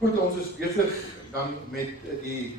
Goed, ons is besig dan met die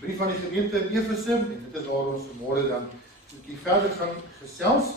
brief van die gemeente in Efese en dit is waar ons vanmôre dan 'n bietjie verder gaan gesels.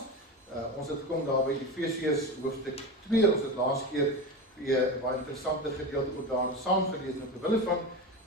Uh, ons het gekom daar by Efesiërs hoofstuk 2. Ons het laas keer 'n baie interessante gedeelte ook daar saam gelees en terwyl van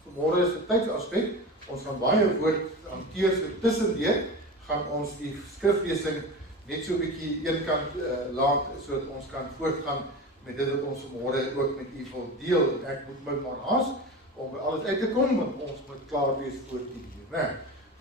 vanmôre is 'n tydsaspek. Ons gaan baie woord hanteer so tussendeur gaan ons die skriflesing net so 'n bietjie eenkant uh, laat sodat ons kan voortgaan met dit wat ons vanmôre ook met u wil deel. Ek moet my maar haas om by alles uit te kom want ons moet klaar wees voor die uur, né?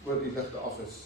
Voor die ligte af is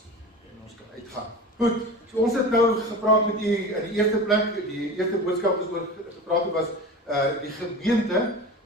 en ons kan uitgaan. Goed. So ons het nou gepraat met u in die eerste plek, die eerste boodskap is oor gepraat het was uh die gemeente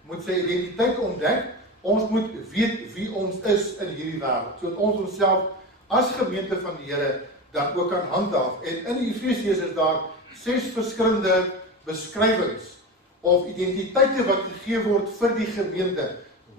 moet sy identiteit ontdek. Ons moet weet wie ons is in hierdie wêreld. Sodat ons onsself as gemeente van die Here dan ook kan handhaaf. En in die Efesiërs is daar ses verskillende beskrywings of identiteite wat gegee word vir die gemeente.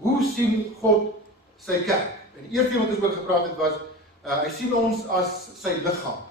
Hoe sien God sy kerk? En die eerste ding wat ons oor gepraat het was uh, hy sien ons as sy liggaam.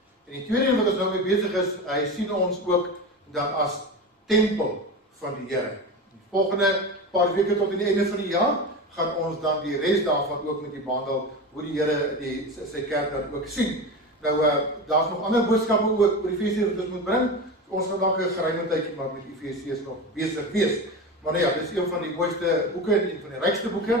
En die tweede ding wat ons nou mee besig is, hy sien ons ook dan as tempel van die Here. Die volgende paar weke tot aan die einde van die jaar gaan ons dan die res daarvan ook met die behandel hoe die Here die sy kerk dan ook sien. Nou uh, daar's nog ander boodskappe ook oor Efesiërs wat ons moet bring ons gaan dalk 'n geruime tydjie maar met Efesiërs nog besig wees. Maar nee, ja, dis een van die mooiste boeke en een van die rykste boeke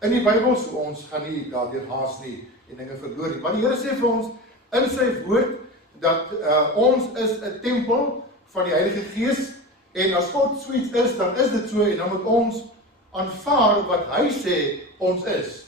in die Bybel. So ons gaan nie daardeur haas nie en dinge verloor nie. Maar die Here sê vir ons in sy woord dat uh, ons is 'n tempel van die Heilige Gees en as God sweet is, dan is dit so en dan moet ons aanvaar wat hy sê ons is.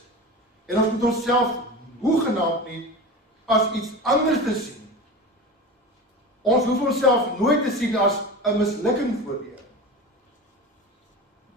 En ons moet onsself hoegenaamd nie as iets anders te sien Ons hoef onsself nooit te sien as 'n mislukking voor die Here.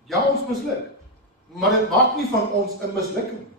Ja, ons misluk. Maar dit maak nie van ons 'n mislukking nie.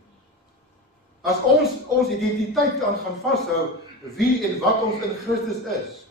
As ons ons identiteit aan gaan vashou wie en wat ons in Christus is,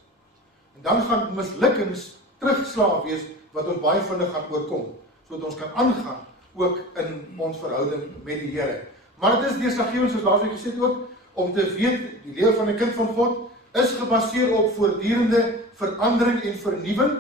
en dan gaan mislukkings terugslaaf wees wat ons baie vinnig gaan oorkom, sodat ons kan aangaan ook in ons verhouding met die Here. Maar dit is deurslaggewend soos laasweek gesê het ook om te weet die lewe van 'n kind van God is gebaseer op voortdurende verandering en vernuwing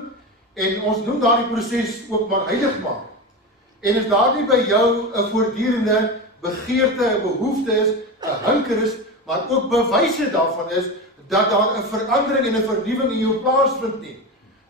en ons noem daardie proses ook maar heilig maak. En as daar nie by jou 'n voortdurende begeerte, 'n behoefte is, 'n hunker is, maar ook bewyse daarvan is dat daar 'n verandering en 'n vernuwing in jou plaasvind nie,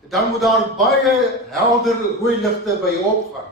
dan moet daar baie helder rooi ligte by jou opgaan.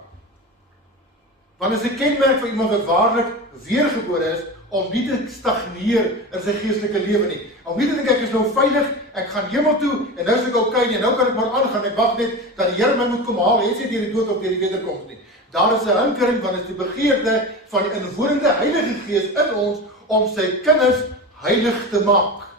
Want as 'n kenmerk vir iemand wat waarlik weergebore is, om nie te stagneer in sy geestelike lewe nie. Om nie te dink ek is nou veilig, ek gaan hemel toe en nou is ek okay nie. Nou kan ek maar aangaan. Ek wag net dat die Here my moet kom haal, hê sy deur die dood of deur die wederkoms nie. Daar is 'n hinkering want dit is die begeerte van die inwonende Heilige Gees in ons om sy kinders heilig te maak.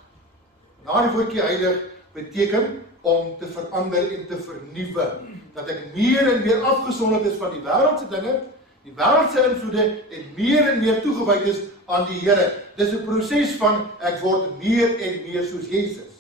Daardie woordjie heilig beteken om te verander en te vernuwe. Dat ek meer en meer afgesonder is van die wêreldse dinge, die wêreldse invloede en meer en meer toegewy is aan die Here. Dis 'n proses van ek word meer en meer soos Jesus.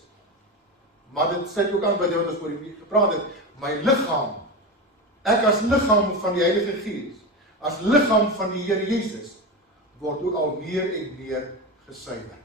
Maar dit sê ook aan by dit wat ons oor die gepraat het, my liggaam. Ek as liggaam van die Heilige Gees, as liggaam van die Here Jesus word ook al meer en meer gesuiwer.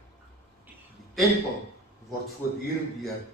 Die tempel word voortdurend weer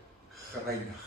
gereinig.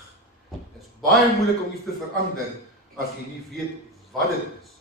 Dit is baie moeilik om iets te verander as jy nie weet wat dit is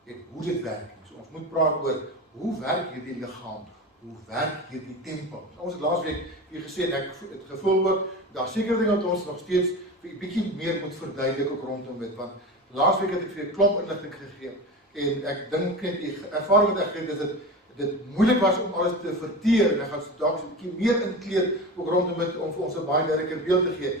en hoe dit werk nie. So ons moet praat oor hoe werk hierdie liggaam? Hoe werk hierdie tempel? Ons het laasweek vir gesê en ek het gevoel ook daar seker dinge wat ons nog steeds 'n bietjie meer moet verduidelik ook rondom dit want laasweek het ek vir 'n klomp inligting gegee en ek dink net die ervaring wat ek het is dit dit moeilik was om alles te verteer en ek gaan dalk so 'n bietjie meer inkleer ook rondom dit om vir ons 'n baie duideliker beeld te gee.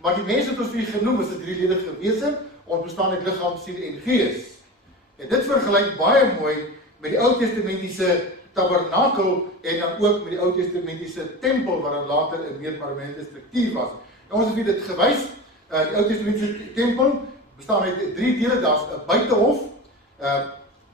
Maar die mense wat ons vir genoem is 'n drieledige wese, ons bestaan uit liggaam, siel en gees. En dit vergelyk baie mooi met die Ou Testamentiese tabernakel en dan ook met die Ou Testamentiese tempel wat dan later 'n meer permanente struktuur was. Nou ons het dit gewys, uh, die Ou Testamentiese tempel bestaan uit drie dele, daar's 'n buitehof. Uh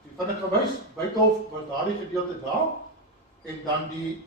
die van ek gewys, buitehof was daardie gedeelte daar en dan die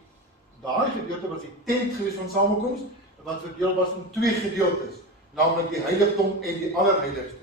daardie gedeelte was die tent gewees van samekoms wat verdeel was in twee gedeeltes, naamlik die heiligdom en die allerheiligste.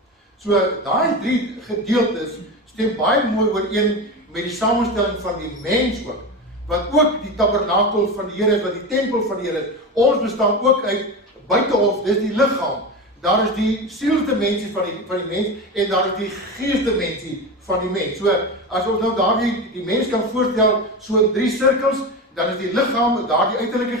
So daai drie gedeeltes stem baie mooi ooreen met die samestelling van die mens ook wat ook die tabernakel van die Here is wat die tempel van die Here is. Ons bestaan ook uit buitehof, dis die liggaam. Daar is die sielsdimensie van die van die mens en daar is die geesdimensie van die mens. So as ons nou daardie die mens kan voorstel so in drie sirkels, dan is die liggaam daardie uiterlike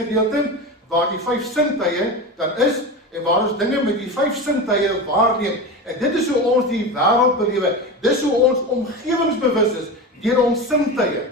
gedeelte waar die vyf sintuie dan is en waar ons dinge met die vyf sintuie waarneem. En dit is hoe ons die wêreld belewe. Dis hoe ons omgewingsbewus is deur ons sintuie.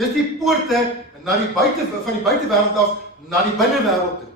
Dis die poorte na die buite van die buitewêreld af na die binnewêreld toe.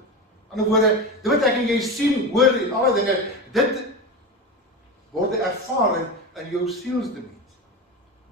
Aan die ander woorde, dit wat ek en jy sien, hoor en al die dinge, dit word ervaar in jou sielsdimensie.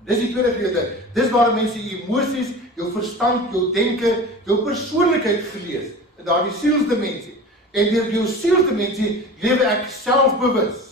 Dis die tweede gedeelte. Dis waar mense emosies, jou verstand, jou denke, jou persoonlikheid gelees in daardie sielsdimensie. En deur jou sielsdimensie lewe ek selfbewus.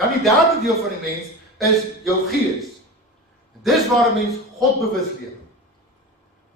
Dan die derde deel van die mens is jou gees. Dis waar 'n mens God bewus lewe.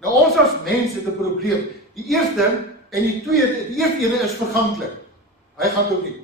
Nou ons as mense het 'n probleem. Die eerste en die tweede, die eerste ene is verganklik. Hy gaan tot nie.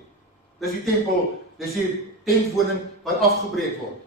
Dis die tempel, dis die tentwoning wat afgebreek word.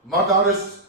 Maar daar is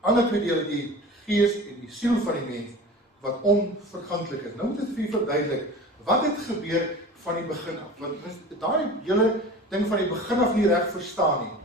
ander twee dele, die gees en die siel van die mens wat onverganklik is. Nou moet ek vir julle verduidelik wat het gebeur van die begin af. Want as daai hele ding van die begin af nie reg verstaan nie,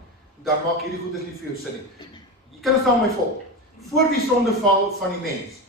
dan maak hierdie goedes nie vir jou sin nie. Jy kan dit met my volg voor die sondeval van die mens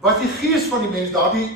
was die gees van die mens daardie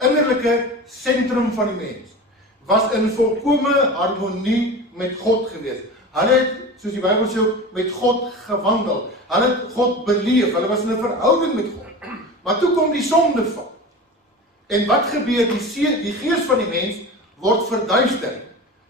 innerlike sentrum van die mens was in volkomme harmonie met God gewees. Hulle het soos die Bybel sê met God gewandel. Hulle het God beleef. Hulle was in 'n verhouding met God. Maar toe kom die sondeval. En wat gebeur? Die see, die gees van die mens word verduister.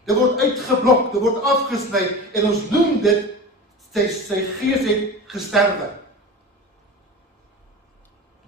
Dit word uitgeblok, dit word afgesny en ons noem dit sy sy gees het gesterwe.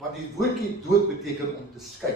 Wat die woordjie dood beteken om te skei.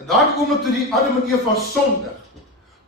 En daardie oomblik toe die Adam en Eva sondig,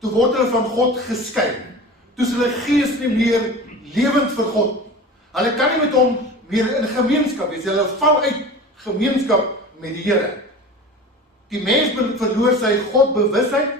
toe word hulle van God geskei. Toe is hulle gees nie meer lewend vir God. Hulle kan nie met hom meer in gemeenskap wees. Hulle val uit gemeenskap met die Here. Die mens verloor sy Godbewusheid.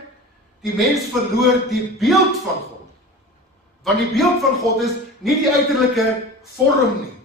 Die mens verloor die beeld van God. Want die beeld van God is nie die uiterlike vorm nie.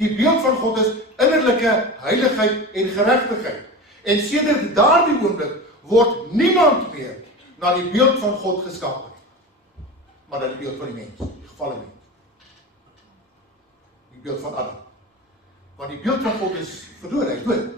Die beeld van God is innerlike heiligheid en geregtigheid. En sedert daardie oomblik word niemand meer na die beeld van God geskaap nie. Maar na die beeld van die mens, die gefalle mens. Die beeld van Adam. Want die beeld van God is verlore, hy's dood.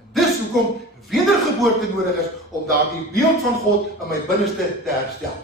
En dis hoekom wedergeboorte nodig is om daardie beeld van God in my binneste te herstel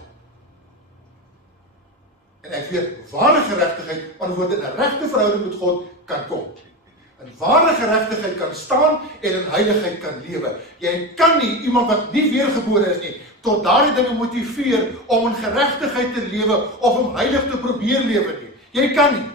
en ek weet ware geregtigheid antwoord in 'n regte verhouding met God kan kom. In ware geregtigheid kan staan en in heiligheid kan lewe. Jy kan nie iemand wat nie weergebore is nie tot daardie dinge motiveer om in geregtigheid te lewe of om heilig te probeer lewe nie. Jy kan nie.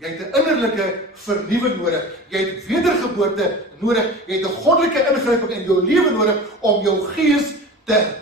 Jy het 'n innerlike vernuwing nodig. Jy het wedergeboorte nodig. Jy het 'n goddelike ingryping in jou lewe nodig om jou gees te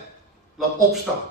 laat opstaan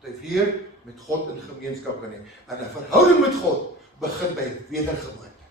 dat hy weer met God in gemeenskap kan hê. En 'n verhouding met God begin by wedergeboorte.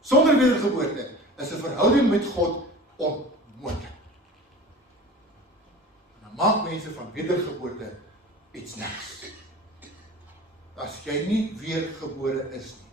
Sonder wedergeboorte is 'n verhouding met God onmoontlik. Dan maak mense van wedergeboorte iets niks. As jy nie weergebore is nie,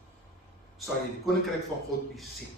sal jy die koninkryk van God nie sien.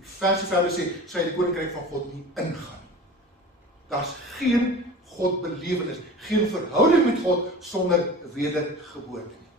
Die versie verder sê, sal jy die koninkryk van God nie ingaan. Daar's geen God belewenis, geen verhouding met God sonder wedergeboorte nie.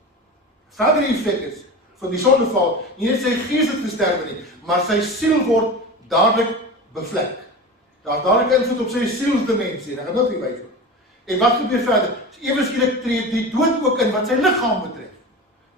Verder effek is van die sondeval, nie net sy gees het gesterwe nie, maar sy siel word dadelik bevlek. Daar dadelik invloed op sy sielsdimensie, dan gaan dit nie wys nie. En wat gebeur verder? Ewe skielik tree die dood ook in wat sy liggaam betref.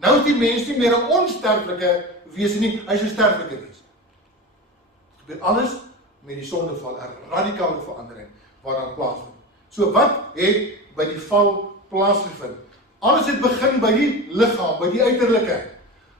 Nou is die mens nie meer 'n onsterflike wese nie, hy's 'n sterflike wese. Dit gebeur alles met die sondeval, 'n radikale verandering wat dan plaasvind. So wat het by die val plaasgevind? Alles het begin by die liggaam, by die uiterlike.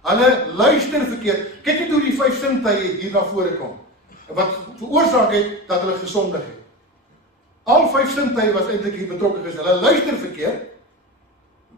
Hulle luister verkeerd. Kyk net hoe die vyf sintuie hier na vore kom. En wat veroorsaak het dat hulle gesondig het. Al vyf sintuie was eintlik hier betrokke geweest. Hulle luister verkeerd.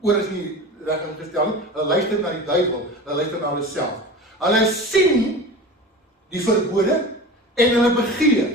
Oor is nie reg ingestel nie. Hulle luister na die duiwel. Hulle luister na hulle self. Hulle sien die verbode en hulle begeer.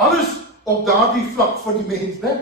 Alles op daardie vlak van die mens, né?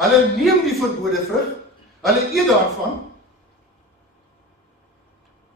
Hulle neem die verbode vrug, hulle eet daarvan.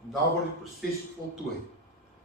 En daar word die proses voltooi.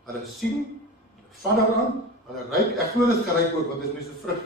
Hulle sien van daaraan, Hulle ryk, ek glo dit geryk ook want dit is mense vrug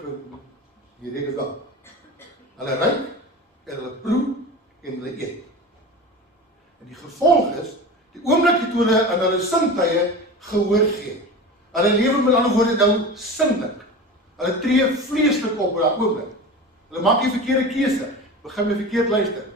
vir hierdie is dan. Hulle ryk en hulle proe en hulle eet. En die gevolg is die oomblik toe hulle aan hulle sintuie gehoor gee. Hulle lewe met ander woorde nou sinlik. Hulle tree vleeslik op op daardie oomblik. Hulle maak die verkeerde keuse, begin met verkeerd luister.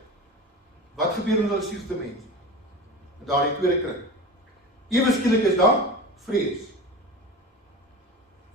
Wat gebeur in hulle sielse mens? In daardie tweede kring. Ewe skielik is daar vrees.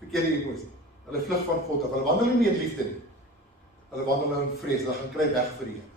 Verkeerde emosie. Hulle vlug van God af. Hulle wandel nie in liefde nie. Hulle wandel nou in vrees. Hulle gaan kry weg vir die Here.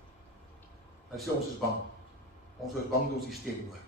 Hulle sê ons is bang. Ons is bang dat ons die stem hoor.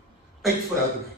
Uit verhoudinge.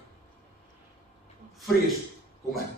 Vrees kom in.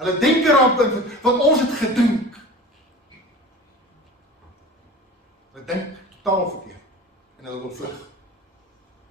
Hulle dink eraan wat ons het gedink. Hulle dink totaal verkeerd en hulle wil vlug.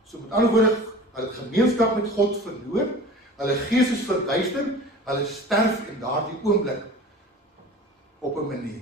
So met ander woorde, hulle gemeenskap met God verloor, hulle gees is verduister, hulle sterf in daardie oomblik op 'n manier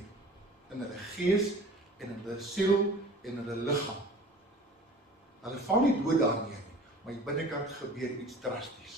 in hulle gees en in hulle siel en in hulle liggaam. Hulle val nie dood daarmee nie, maar aan die binnekant gebeur iets drasties.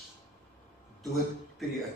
Dood tree in.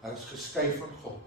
Hulle is geskei van God.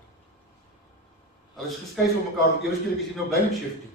Hulle is geskei van mekaar. Ewe skielik is jy nou blame shifting.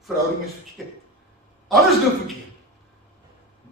Verhouding is verkeerd. Alles loop verkeerd.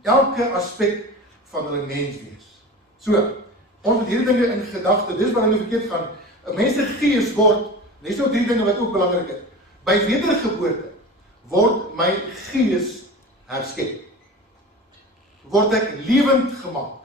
Elke aspek van hulle menswees. So, ons moet hierdie dinge in gedagte, dis waar hulle verkeerd gaan. 'n Mens se gees word, dis nou drie dinge wat ook belangrik is. By wedergeboorte word my gees herskep. Word ek lewend gemaak.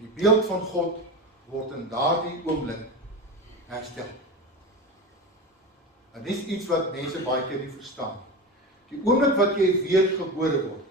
Die beeld van God word in daardie oomblik herstel. En dis iets wat mense baie keer nie verstaan nie. Die oomblik wat jy weer gebore word.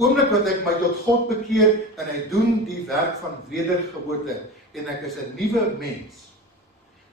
Oomblik wat ek my tot God bekeer en hy doen die werk van wedergeboorte en ek is 'n nuwe mens.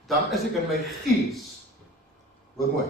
Dan is ek in my gees. Hoor mooi.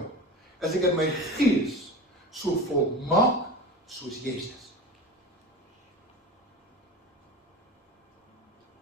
Is ek in my gees so volmaak soos Jesus.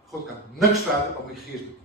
God kan niks verder op my gees doen.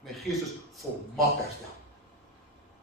My gees is volmaak herstel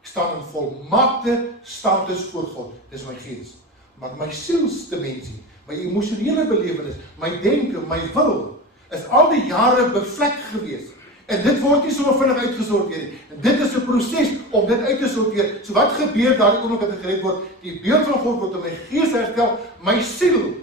staan in volmaakte status voor God. Dis my gees. Maar my sielsdimensie, my emosionele belewenis, my denke, my wil is al die jare bevlek gewees. En dit word nie so vinnig uitgesorteer nie. En dit is 'n proses om dit uit te sorteer. So wat gebeur daai oomblik wat ek gered word? Die beeld van God word in my gees herstel. My siel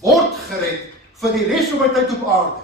word gered vir die res van my tyd op aarde.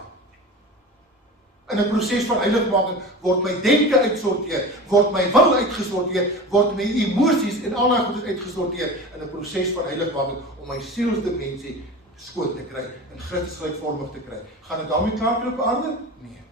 In 'n proses van heiligmaking word my denke uitsorteer, word my wil uitgesorteer, word my emosies en al daai goedes uitgesorteer in 'n proses van heiligmaking om my sielsdimensie skoon te kry en Christus gelykvormig te kry. Gaan dit daarmee klaar op aarde? Nee.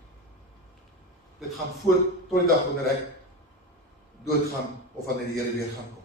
Dit gaan voort tot die dag wanneer ek doodgaan of wanneer die Here weer gaan kom.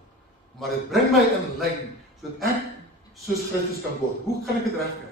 Maar dit bring my in lyn sodat ek soos Christus kan word. Hoe kan ek dit regkry?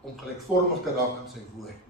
Om gelykvormig te raak aan sy woord.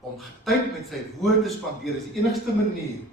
Om tyd met sy woord te spandeer is die enigste manier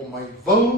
om my wil,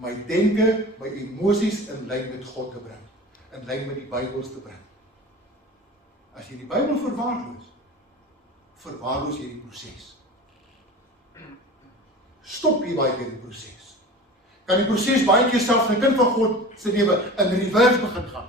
my denke, my emosies in lyn met God te bring, in lyn met die Bybel te bring. As jy die Bybel verwaarloos, verwaarloos jy die proses. Stop jy baie keer die proses. Kan die proses baie keer self 'n kind van God se lewe in reverse begin gaan.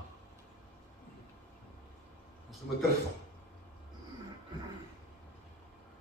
Ons moet terugval.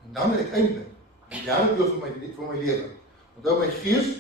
En dan uiteindelik, die derde deel van my van my lewe. Onthou my gees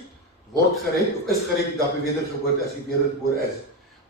word gered of is gered dat by wedergeboorte as jy wedergebore is.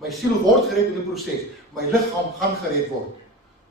My siel word gered in 'n proses. My liggaam gaan gered word.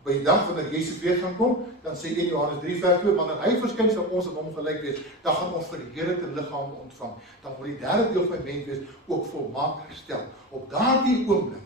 By die dag wanneer Jesus weer gaan kom, dan sê 1 Johannes 3 vers 2, wanneer hy verskyn sal ons aan hom gelyk wees, dan gaan ons verheerlikte liggame ontvang. Dan word die derde deel van my mens wees ook volmaak herstel. Op daardie oomblik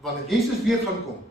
wanneer Jesus weer gaan kom,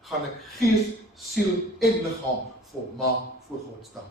gaan ek gees, siel en liggaam volmaak voor God staan.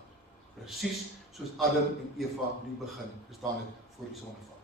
Presies soos Adam en Eva in die begin gestaan het voor die sondeval.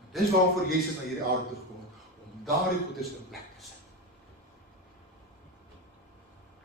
En dis waarvoor Jesus na hierdie aarde toe gekom het om daardie goedes in plek te sit.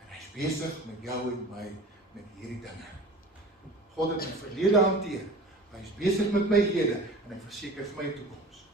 En hy's besig met jou en my met hierdie dinge. God het my verlede hanteer. Hy's besig met my hede en hy verseker vir my toekoms.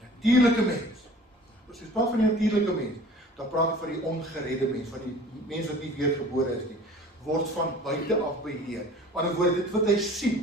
Natuurlike mens. Presies, wat van die natuurlike mens? Dan praat ek van die ongeredde mens, van die mens wat nie weergebore is nie, word van buite af beheer. Maar dan word dit wat hy sien,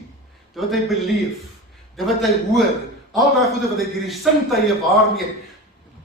dit wat hy beleef, dit wat hy hoor, al daai goede wat hy hierdie sintuie waarneem,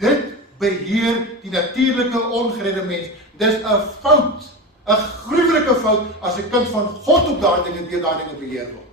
dit beheer die natuurlike ongeredde mens. Dis 'n fout, 'n gruwelike fout as 'n kind van God op daardie dinge weer daardie dinge beheer word.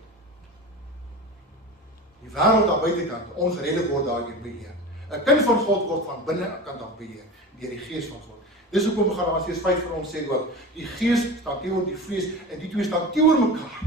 Die wêreld daar buitekant, ongeredde word daardie beheer. 'n Kind van God word van binnekant af beheer deur die Gees van God. Dis hoekom Galasiërs 5 vir ons sê ook, die Gees staan teenoor die vlees en die twee staan teenoor mekaar.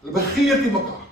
Hulle begeer te mekaar.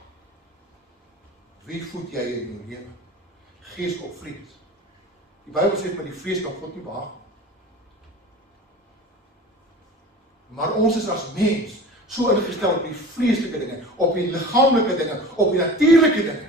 Wie voed jy in jou lewe? Gees of vlees? Die Bybel sê met die vlees kan God nie behaag nie. Maar ons is as mens so ingestel op die vleeslike dinge, op die liggaamlike dinge, op die natuurlike dinge.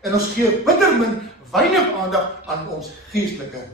En ons gee bitter min weinig aandag aan ons geestelike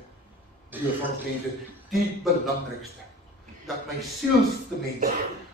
van ons mense, die belangrikste. Dat my sielste mense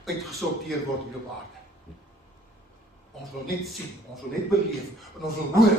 uitgesorteer word hier op aarde. Ons wil net sien, ons wil net beleef en ons wil hoor.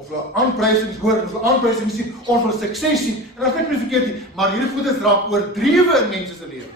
Ons wil aanprysings hoor, ons wil aanprysings sien, ons wil sukses sien. En as ek nie verkeerd nie, maar hierdie goeie raak oordrewe in mense se lewe.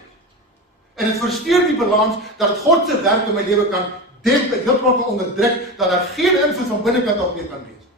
En dit versteur die balans dat God se werk in my lewe kan demp heeltemal kan onderdruk dat daar geen invloed van binnekant af meer kan wees.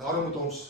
Daarom moet ons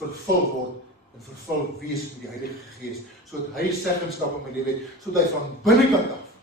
vervul word en vervul wees met die Heilige Gees sodat hy seggenskap in my lewe het, sodat hy van binnekant af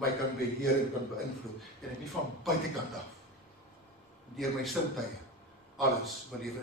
my kan beheer en kan beïnvloed en ek nie van buitekant af deur my sintuie alles belewe.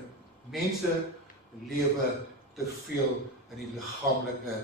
Mense lewe te veel in die liggaamlike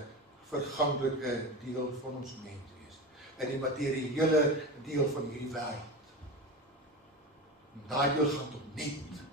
verganklike deel van ons mens wees. In die materiële deel van hierdie wêreld. Daai deel gaan tot niet.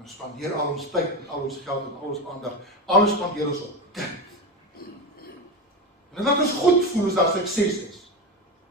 Ons spandeer al ons tyd en al ons geld en al ons aandag, alles spandeer ons op dit. En dit laat ons goed voel as daar sukses is.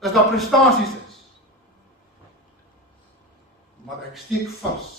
As daar prestasies is. Maar ek steek vas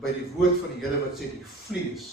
by die woord van die Here wat sê die vlees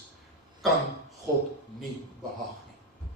kan God nie behaag nie.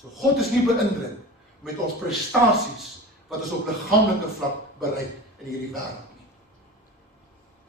So God is nie beïndruk met ons prestasies wat ons op liggaamlike vlak bereik in hierdie wêreld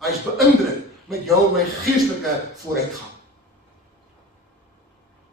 Hy is beïndruk met jou en my geestelike vooruitgang.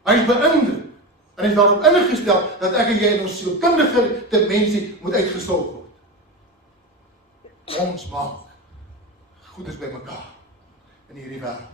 Hy is beïndruk en is daarop ingestel dat ek en jy in ons sielkundige dimensie moet uitgesort word. Ons maak goed is by mekaar in hierdie wêreld.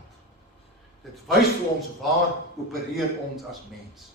Dit wys vir ons waar opereer ons as mens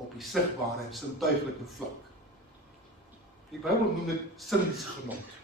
op die sigbare sintuiglike vlak. Die Bybel noem dit sinsgenot.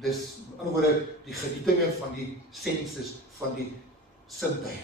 Dis in ander woorde die genietinge van die senses van die sintuie.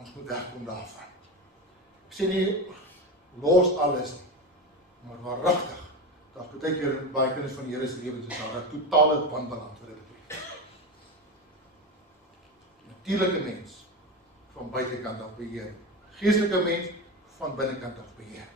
Ons moet wegkom daarvan. Ek sê nie los alles nie. Maar waaragtig, daar's baie keer baie kinders van die Here se lewens is daar 'n totale wanbalans wat dit natuurlike mens van buitekant af beheer. Geestelike mens van binnekant af beheer.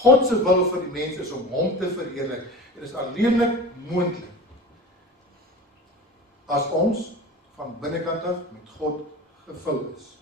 God se wil vir die mens is om hom te verheerlik en is alleenlik moontlik as ons van binnekant af met God gevul is.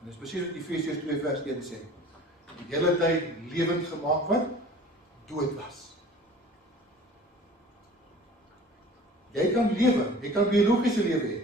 En dis presies wat Efesiërs 2 vers 1 sê. Die hele tyd lewend gemaak wat dood was. Jy kan lewe, jy kan biologiese lewe hê.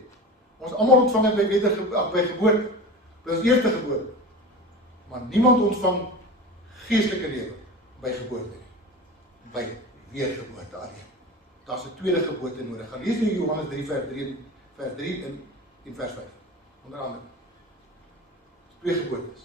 Ons almal ontvang dit by weder by geboorte. By ons eerste geboorte. Maar niemand ontvang geestelike lewe by geboorte nie. By weergeboorte alleen. Daar's 'n tweede geboorte nodig. Gaan lees in Johannes 3 vers 3 vers 3 en in vers 5. Onder andere. Twee geboortes.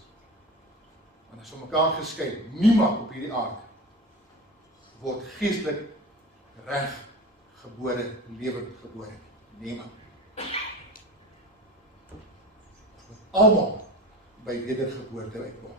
Want as ons mekaar geskei, niemand op hierdie aarde word geestelik reg gebore, lewend gebore nie. Niemand. almal by wedergeboorte uitkom.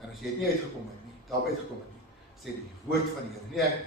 En as jy dit nie uitgekom het nie, daar uitgekom het nie, sê die woord van die Here, nie ek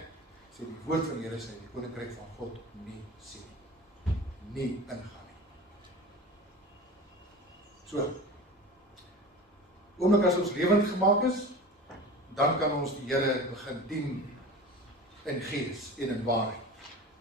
sê die woord van die Here sê die koninkryk van God nie sien nie. Nie ingaan nie. So. Oomblik as ons lewend gemaak is, dan kan ons die Here begin dien in gees en in waarheid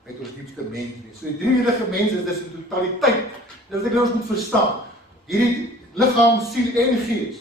met ons diepste mens wees. So die drie heilige mense is dis in totaliteit. Dis wat ek nou moet verstaan hierdie liggaam, siel en gees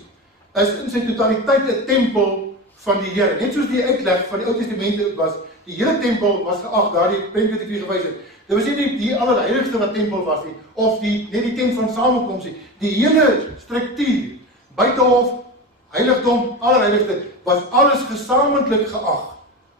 is in sy totaliteit 'n tempel van die Here. Net soos die uitleg van die Ou Testament was, die hele tempel was geag daardie prentjie wat ek vir gewys het. Dit was nie die, die allerheiligste wat tempel was nie of die net die tent van samekoms nie. Die hele struktuur buitehof, heiligdom, allerheiligste was alles gesamentlik geag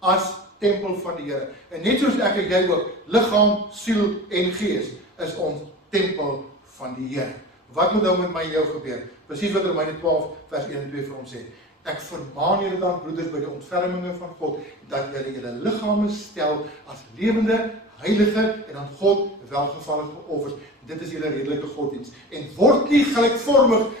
as tempel van die Here. En net soos ek en jy ook, liggaam, siel en gees is ons tempel van die Here. Wat moet nou met my en jou gebeur? Presies wat Romeine 12 vers 1 en 2 vir ons sê. Ek vermaan julle dan broeders by die ontferminge van God dat julle julle liggame stel as lewende, heilige en aan God welgevallige offers. Dit is julle redelike goddiens en word nie gelykvormig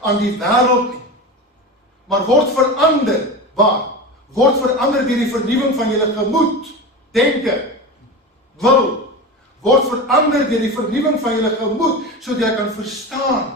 aan die wêreld nie. Maar word verander. Waar? Word verander deur die vernuwing van julle gemoed, denke, wil word verander deur die vernuwing van julle gemoed sodat jy kan verstaan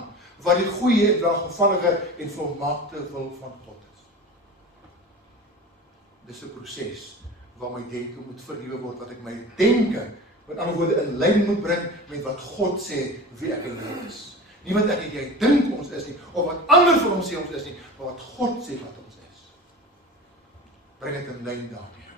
wat die goeie en welgevallige en volmaakte wil van God is. Dis 'n proses waar my denke moet vernuwe word wat ek my denke met ander woorde in lyn moet bring met wat God sê wie ek is. Nie wat ek en jy dink ons is nie of wat ander vir ons sê ons is nie, maar wat God sê wat ons is. Bring dit in lyn daarmee.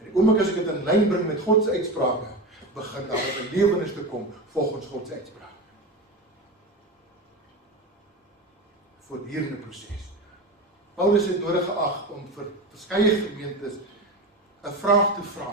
En die oomblik as ek dit in lyn bring met God se uitsprake, begin daar 'n belewenis te kom volgens God se uitspraak. Voortdurende proses. Paulus het nodig geag om vir verskeie gemeentes 'n vraag te vra.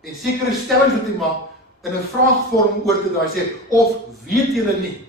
En sekere stellings wat hy maak in 'n vraagvorm oor te draai sê of weet julle nie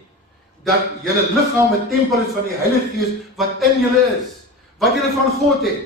dat julle liggaam 'n tempel is van die Heilige Gees wat in julle is, wat julle van God het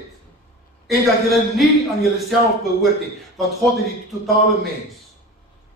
en dat julle nie aan julleself behoort nie, want God het die totale mens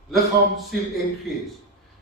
liggaam, siel en gees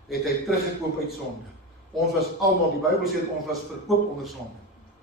het hy teruggekoop uit sonde. Ons was almal, die Bybel sê ons was verkoop onder sonde.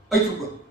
Uitverkoop.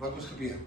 Wat moes gebeur?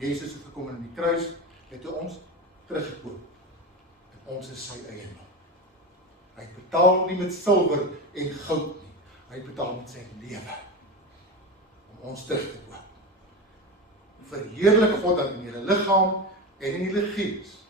Jesus het gekom in die kruis het ons teruggekoop. En ons is sy eiendom. Hy betaal nie met silwer en goud nie. Hy betaal met sy lewe om ons terug te koop. Verheerlik God dan in julle liggaam en in julle gees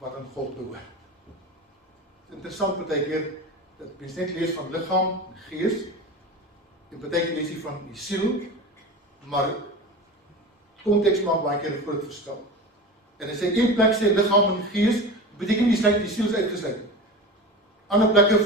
wat aan God behoort. Interessant baie keer dat mens net lees van liggaam, gees en baie keer lees jy van die siel, maar konteks maak baie keer 'n groot verskil. En as hy een plek sê liggaam en gees, beteken nie sluit die siel uitgesluit. Ander plekke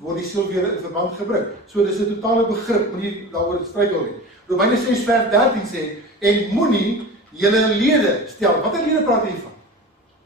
word die siel weer in verband gebring. So dis 'n totale begrip, moenie daaroor struikel nie. Romeine 6 vers 13 sê en moenie julle lede stel. Watter lede praat hy van?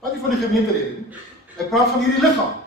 Wat nie van die gemeentelede nie. Hy praat van hierdie liggaam.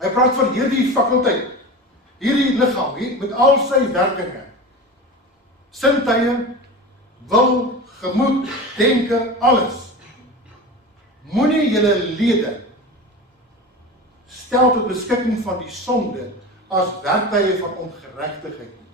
Hy praat van hierdie fakulteit. Hierdie liggaam hier met al sy werkinge. Sintuie, wil, gemoed, denke, alles. Moenie julle lede stel tot beskikking van die sonde as werktuie van ongeregtigheid nie,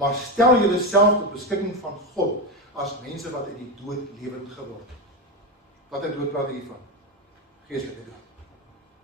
maar stel julleself tot beskikking van God as mense wat uit die dood lewend geword het. Wat 'n dood praat hier van? Geestelike dood.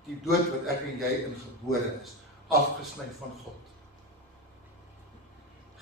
Die dood wat ek en jy ingebore is, afgesny van God.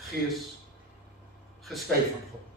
Gees geskei van God.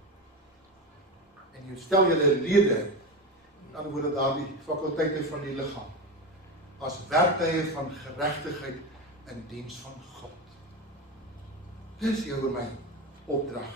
En jy stel julle lede, in ander woorde daardie fakulteite van die liggaam as werktuie van geregtigheid in diens van God. Dis jou en my opdrag.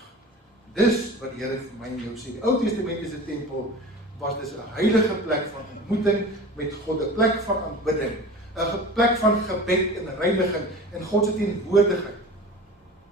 Dis wat die Here vir my en jou sê. Die Ou Testament is 'n tempel was dis 'n heilige plek van ontmoeting met God, 'n plek van aanbidding, 'n plek van gebed en reiniging in God se teenwoordigheid.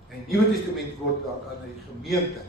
In die Nuwe Testament word daar aan die gemeente,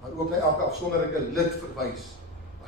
maar ook na elke afsonderlike lid verwys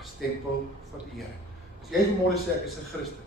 as tempel van die Here. As jy vanmôre sê ek is 'n Christen,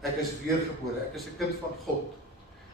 ek is weergebore, ek is 'n kind van God,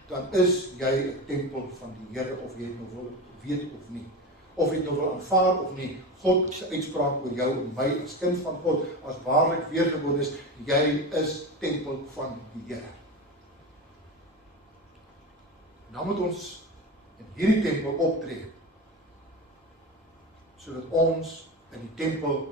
dan is jy 'n tempel van die Here of jy dit nou wil weet of nie of jy dit nou wil aanvaar of nie, God se uitspraak oor jou en my as kind van God, as waarlik weergebore is, jy is tempel van die Here. Nou moet ons in hierdie tempel optree sodat ons in die tempel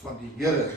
van die Here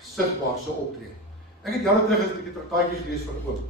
sigbaar sou optree. Ek het jare terug 'n traktaatjie gelees van oom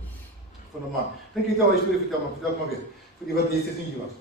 van 'n man. Dink jy al 'n storie vertel maar vertel maar weer vir die wat Jesus nie hier was.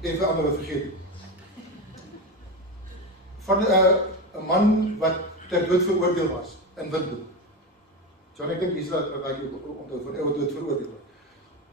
En vir ander wat vergeet van 'n uh, 'n man wat ter dood veroordeel was in Windhoek. So ek dink dis wat wat jy onthou van ewe dood veroordeel word.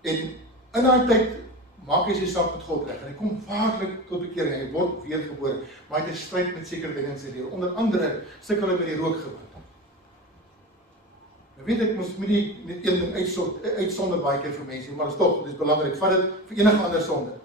En in daai tyd maak hy sy saak met God reg en hy kom waarlik tot bekering. Hy word weergebore, maar hy het 'n stryd met sekere dinge in sy lewe. Onder andere sukkel hy met die rookgewoonte. Ek weet ek mos moet nie net een ding uitsonder uitsonder baie keer vir mense, maar is tog dis belangrik. Vat dit vir enige ander sonde.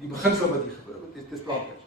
Die beginsel wat jy gebeur het, dit is plaas.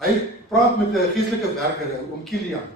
Hy praat met 'n geestelike werker, oom Kilian,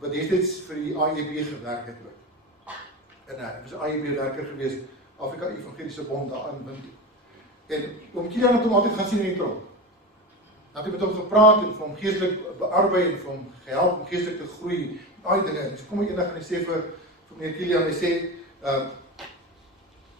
wat destyds vir die AEB gewerk het ook. En hy was 'n AEB werker gewees, Afrika Evangeliese Bond daar in Wind. En oom Kilian het hom altyd gaan sien in die tronk. Hy met hom gepraat en vir hom geestelik bearbei en vir hom gehelp om geestelik te groei. Daai dinge. Dis kom eendag en hy sê vir vir meneer Kilian, hy sê, uh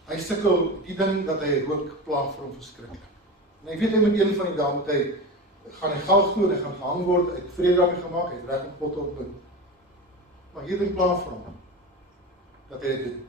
hy sukkel die ding dat hy rook pla vir hom verskriklik. En hy weet hy met een van die dae met hy gaan hy geld glo en hy gaan gehang word uit vrede daarmee gemaak, hy het reg op bind. Maar hier ding pla vir hom dat hy dit doen.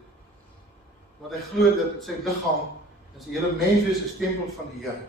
Want hy glo dat sy liggaam en sy hele menswees 'n stempel van die Here.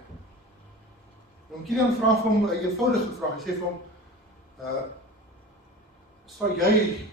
Om Gideon vra vir hom 'n eenvoudige vraag. Hy sê vir hom: "Uh sal jy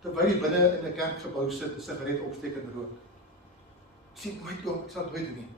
terwyl jy binne in 'n kerkgebou sit 'n sigaret opsteek en rook?" Sê my toe, ek sal dit nooit doen nie.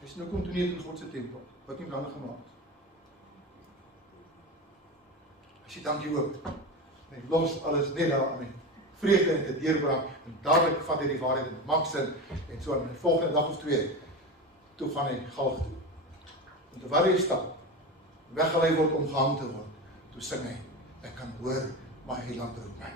Hy sê nou kom toe nie in God se tempel wat nie brande gemaak het. Hy sê dankie ook. Hy los alles net daar aan. Vrede en dit deurbrak en dadelik vat hy die waarheid en maak sin en so aan die volgende dag of twee toe gaan hy galg toe. En terwyl hy stap, weggelei word om gehang te word, toe sing hy, ek kan hoor my heiland roep my.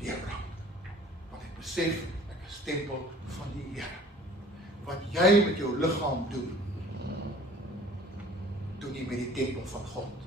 Deurbrak. Besef ek is tempel van die Here. Wat jy met jou liggaam doen, doen jy met die tempel van God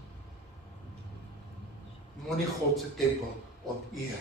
moenie God se tempel onteer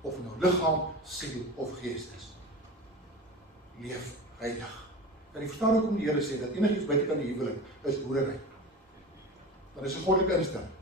of nou liggaam, siel of gees is. Leef heilig. En jy verstaan hoekom die Here sê dat enigiets buite kan die huwelik is boerery. Want dit is 'n goddelike instelling.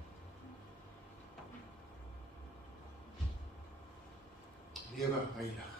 Lewe heilig.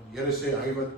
Want die Here sê hy wat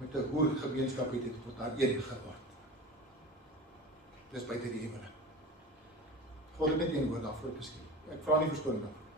met 'n hoër gemeenskap het, het tot daar een geword. Dis buite die huwelik. God het net een woord daarvoor beskryf. Ek vra nie verskoning daarvoor.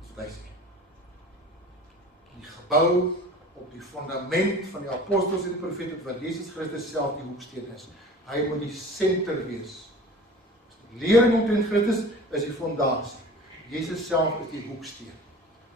Dis wat hy sê. Die gebou op die fondament van die apostels en profete wat Jesus Christus self die hoeksteen is. Hy moet die senter wees. Die lering omtrent Christus is die fondasie. Jesus self is die hoeksteen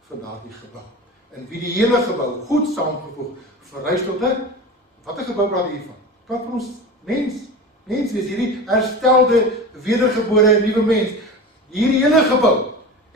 van daardie gebou. En wie die hele gebou goed saamgevoeg verrys tot 'n watter gebou praat hy hiervan? Praat van ons mens Mens is hierdie herstelde wedergebore nuwe mens. Hierdie hele gebou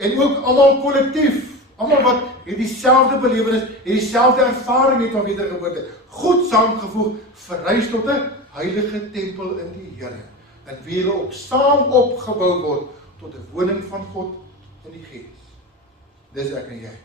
en ook almal kollektief, almal wat het dieselfde belewenis, het dieselfde ervaring met van wedergeboorte. Goed saamgevoeg verrys tot 'n heilige tempel in die Here. Wie hulle op saam opgebou word tot 'n woning van God in die Gees. Dis ek en jy.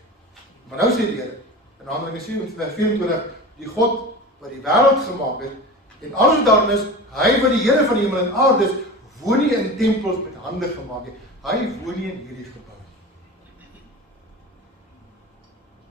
Maar nou sê die Here in Handelinge 7:24 die God wat die wêreld gemaak het En alles daarin is hy wat die Here van die hemel en aarde is, woon nie in tempels met hande gemaak nie. Hy woon nie in hierdie gebou nie.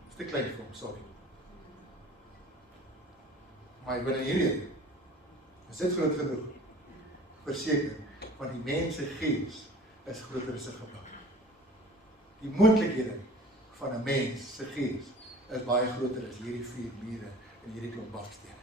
Dis te klein vir hom, sorry. Maar hy binne hierdie is dit groot genoeg. Verseker, want die mens se gees is groter as 'n gebou. Die moontlikhede van 'n mens se gees is baie groter as hierdie vier mure en hierdie klomp bakstene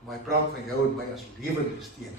maar hy praat van jou en my as lewende stene.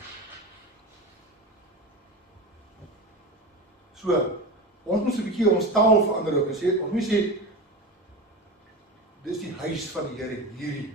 So, ons moet 'n bietjie ons taal verander ook en sê ons moet sê dis die huis van die Here hierdie.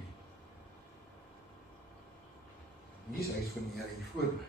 Nie is huis van die Here hier voor my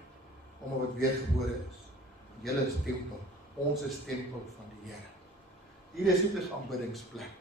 omdat wat weergebore is. Julle is tempel, ons is tempel van die Here. Hier is dit 'n aanbiddingsplek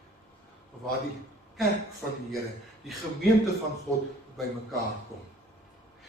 waar die kerk van die Here, die gemeente van God bymekaar kom.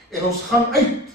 En ons gaan uit.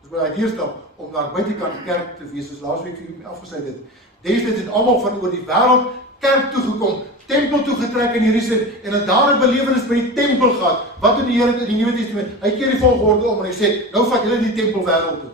Dis by daai deurstap om daar buitekant kerk te wees soos laasweek vir julle afgesê het. Destyds het almal van oor die wêreld kerk toe gekom, tempel toe getrek in Jerusalem en het daar 'n belewenis by die tempel gehad. Wat doen die Here in die Nuwe Testament? Hy keer die volgorde om en hy sê, "Nou vat julle die tempel wêreld toe."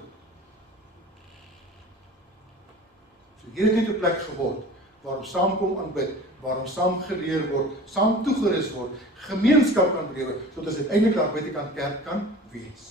So hier het net 'n plek geword waar ons saamkom aanbid waar ons saam geleer word, saam toegerus word, gemeenskap kan belewe sodat ons uiteindelik daar buitekant kerk kan wees.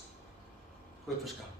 Groot verskil.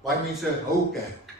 Baie mense hou kerk.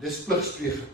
Dis pligspleging.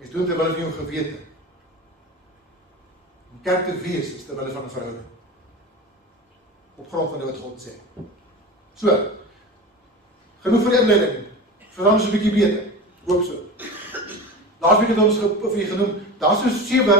Mens doen terwyl jy jou gewete. Om kerk te wees is terwyl van 'n verhouding. Op grond van wat God sê. So. Genoeg vir inleiding. Verander so 'n bietjie beter. Hoop so. Laasweek het ons vir julle genoem, daar's so sewe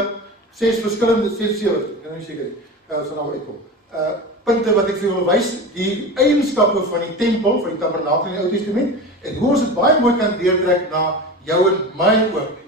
ses verskillende ses sewe, ek kan nou seker nie, uh, as nou uitkom. Uh punte wat ek vir julle wys, die eienskappe van die tempel, van die tabernakel in die Ou Testament en hoe ons dit baie mooi kan deurtrek na jou en my ook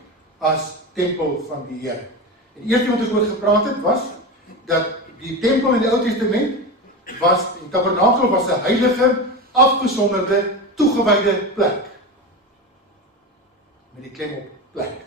as tempel van die Here. En eerste wat ons oor gepraat het was dat die tempel in die Ou Testament was die tabernakel was 'n heilige, afgesonderde, toegewyde plek. Met die klem op plek.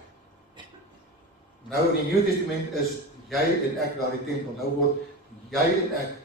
Nou in die Nuwe Testament is jy en ek daardie tempel. Nou word jy en ek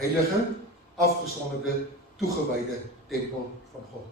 heilige, afgesonderde, toegewyde tempel van God.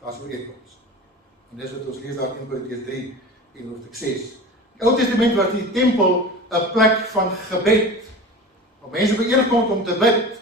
Daar's ooreenkoms. En dis wat ons lees daar in Korintiërs 3 en hoofstuk 6. Die Ou Testament was die tempel 'n plek van gebed. Waar mense byeenkom om te bid.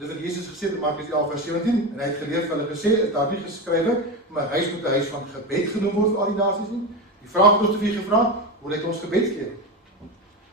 Dis wat Jesus gesê het in Markus 11:17 en hy het geleer vir hulle gesê, is daar nie geskrywe, maar huis moet 'n huis van gebed genoem word vir al die nasies nie. Die vraag wat ons te vir gevra, hoe lyk ons gebedslewe?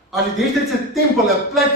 As die destydse tempel 'n plek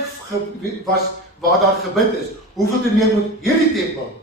was waar daar gebid is, hoeveel te meer moet hierdie tempel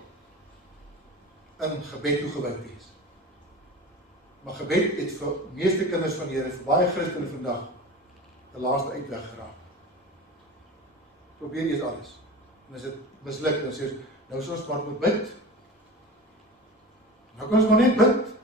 in gebed toegewy wees? Maar gebed het vir meeste kinders van Here, vir baie Christene vandag, 'n laaste uitweg geraak. Probeer eers alles. En as dit misluk, dan sê ons, nou sou ons maar moet bid. Nou kan ons maar net bid.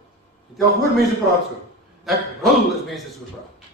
Het jy al gehoor mense praat so? Ek rul as mense so praat.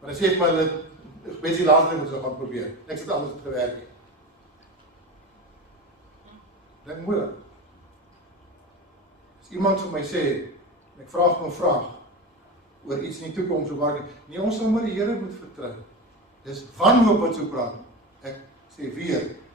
Maar sê ek maar die laaste ding wat ons gaan probeer. Niks het anders gewerk nie. Dink mooi. As iemand vir my sê, ek vra hom 'n vraag oor iets in die toekoms of waar nie ons sal maar die Here moet vertrou. Dis wanhoop wat so praat. Ek sê weer ek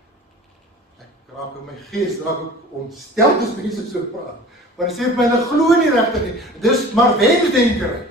raak in my gees raak ek ontstel as mense so praat. Maar sê vir my hulle glo nie regtig nie. Dis maar wensdenkery.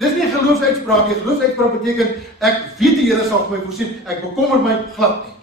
Dis nie geloofsuitspraak nie. Geloofsuitspraak beteken ek weet die Here sal vir my voorsien. Ek bekommer my glad nie.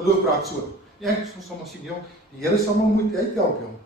Geloof praat so. Ja, ek sê sommer sien jong, die Here sal maar moet uithelp jong.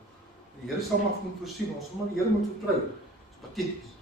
Die Here sal maar vir ons voorsien. Ons moet die Here moet vertrou. Dis pateties.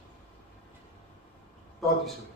Praat nie so.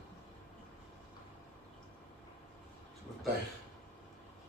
Dis oortuig.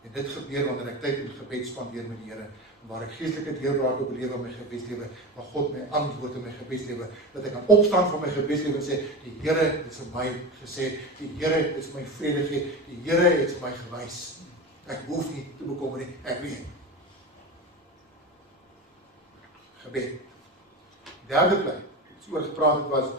En dit gebeur wanneer ek tyd in gebed spandeer met die Here waar ek geestelike deurbrake beleef in my gebedslewe, waar God my antwoord in my gebedslewe, dat ek kan opstaan van my gebedslewe en sê die Here het vir my gesê, die Here is my vrede gee, die Here het vir my gewys. Ek hoef nie te bekommer nie, ek weet. Gebed. Derde plek, iets oor gepraat het was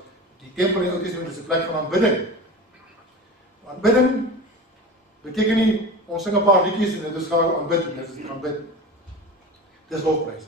die tempel in die Ou Testament is 'n plek van aanbidding. Aanbidding beteken nie ons sing 'n paar liedjies en dit is gou aanbid en dit is nie aanbid nie. Dis lofprys.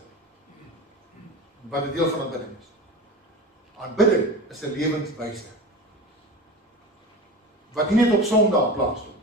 Wat 'n deel van aanbidding is. Aanbidding is 'n lewenswyse. Wat nie net op Sondag plaasvind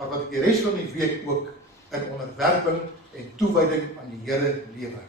maar wat die res van die week ook in onderwerping en toewyding aan die Here lewe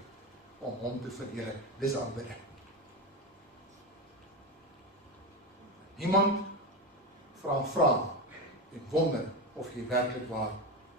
om hom te vereer. Dis aanbidding. Niemand vra vra en wonder of jy werklik waar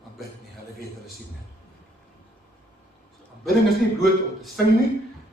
aanbid nie. Hulle weet hulle sien dit. Aanbidding is nie bloot om te sing nie.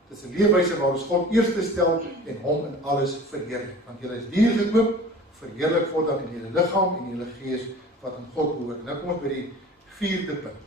Dit is 'n leefwyse waar ons God eerste stel en hom in alles verheerlik. Want jy is duur gekoop, verheerlik God dan in jou liggaam en in jou gees wat aan God behoort. Nou kom ons by die vierde punt.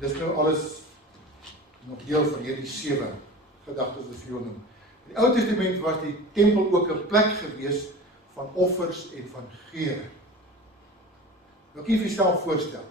Dis nou alles nog deel van hierdie sewe gedagtes wat vir noem. In die Ou Testament was die tempel ook 'n plek gewees van offers en van geure. Nou jy vir jouself voorstel.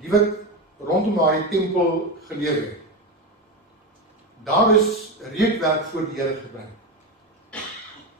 Die wat rondom daai tempel geleef het. Daar is reukwerk voor die Here gebring.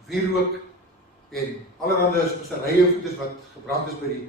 Wierook en allerlei speserye voedes wat gebrand is by die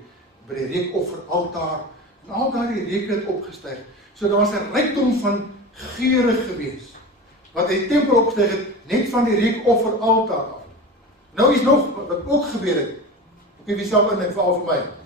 by die reukofferaltaar en al daai reuke het opgestyg. So daar was 'n rykdom van geure gewees wat hy tempel opgestyg het net van die reukofferaltaar af. Nou is nog wat ook gebeur het. Ek het myself in ek veral vir my.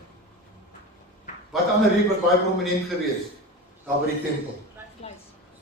Wat ander reuk was baie prominent geweest daar by die tempel?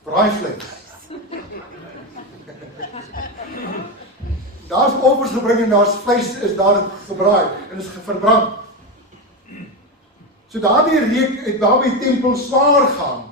Braaivleis. Daar's offers gebring en daar's vleis is daar gebraai en is verbrand. So daardie reuk het daar by die tempel swaar gaan.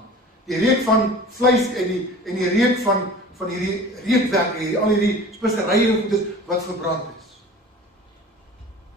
Die reuk van vleis en die en die reuk van van hierdie reukwerk hier, al hierdie speserye en goedes wat verbrand is.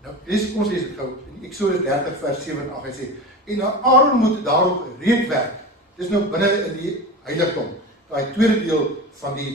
Nou, dis kom ons lees dit gou Eksodus 30 vers 7 en 8. Hy sê en Aaron moet daarop reukwerk. Dis nou binne in die heiligdom. Daai tweede deel van die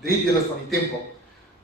drie dele van die tempel.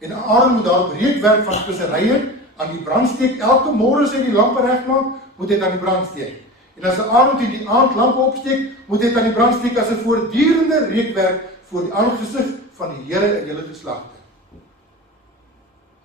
En Aaron moet daar reukwerk van speserye aan die brand steek. Elke môre as hy die lampe regmaak, moet hy aan die brand steek. En as 'n aand in die aand lampe opsteek, moet hy aan die brand steek as 'n voortdurende reukwerk voor die aangesig van die Here in julle geslagte.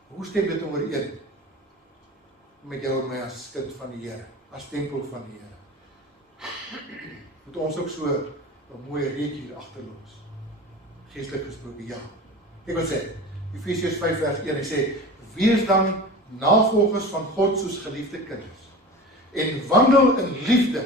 Hoe stem dit ooreen met jou en my as kind van die Here, as tempel van die Here? Moet ons ook so 'n mooi reek hier agterlos. Geestelik gesproke, ja. Ek wil sê Efesiërs 5 vers 1 hy sê wees dan navolgers van God soos geliefde kinders en wandel in liefde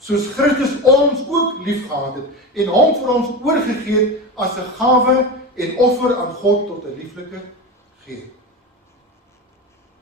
soos Christus ons ook liefgehad het en hom vir ons oorgegee het as 'n gawe en offer aan God tot 'n lieflike gee.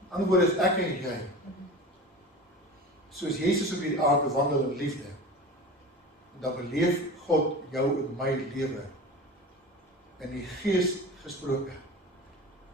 Antwoord is ek en jy. Soos Jesus op hierdie aarde wandel in liefde, dan beleef God jou en my lewe in die gees gesproke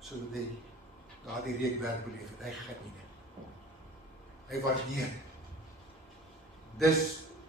sodat hy daardie reekwerk beleef het. Hy geniet dit. Hy waardeer. Dis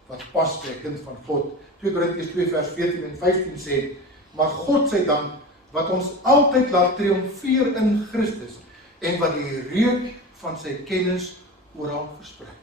wat pas 'n kind van God. 2 Korintiërs 2 vers 14 en 15 sê: "Maar God sê dan wat ons altyd laat triomfeer in Christus en wat die reuk van sy kennis oral versprei."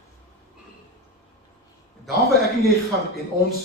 Daar waar ek en jy gaan en ons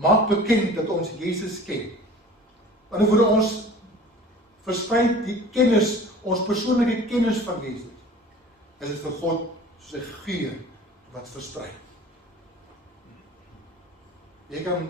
maak bekend dat ons Jesus ken. Want voor ons versprei die kennis, ons persoonlike kennis van Jesus. Is dit vir God soos 'n geur wat versprei. Jy kan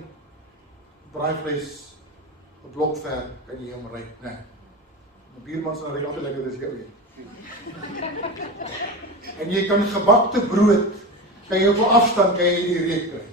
braaivleis op blok ver kan jy hom ry, né? Nee. 'n Buurman se ry altyd lekker dis jou. en jy kan gebakte brood kan jy op 'n afstand kan jy hierdie reuk kry.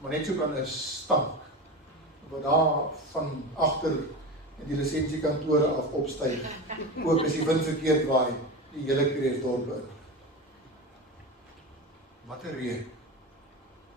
Maar net so kan 'n stank wat daar van agter in die lisensiekantore af opstyg. Ook as die wind verkeerd waai, die hele Kreeusdorp in. Wat 'n reuk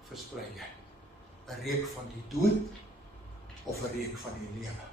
versprei jy? 'n Reuk van die dood of 'n reuk van die lewe?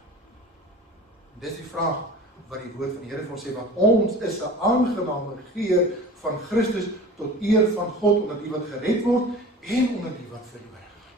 Dis die vraag wat die woord van die Here vir ons sê want ons is 'n aangename geur van Christus tot eer van God onder die wat gered word en onder die wat verloor gaan.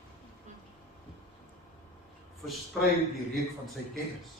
Versprei die reuk van sy kennis.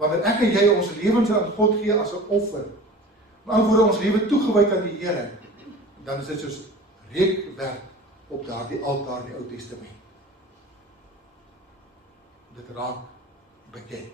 Wanneer ek en jy ons lewens aan God gee as 'n offer, maar word ons lewe toegewy aan die Here, dan is dit soos reukwerk op daardie altaar in die Ou Testament. Dit raak bekend.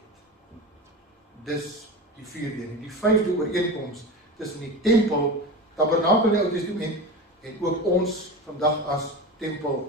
Dis die vierde en die vyfde ooreenkoms tussen die tempel tabernakel in die Ou Testament en ook ons vandag as tempel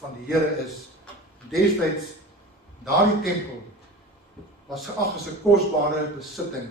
van die Here is destyds daardie tempel was geag as 'n kosbare besitting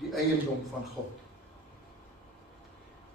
die eiendom van God.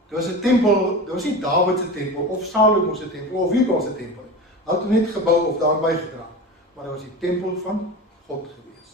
Dit was 'n tempel, dit was nie Dawid se tempel of Salomo se tempel of wie was se tempel. Hulle het net gebou of daarby gedra, maar dit was die tempel van God gewees.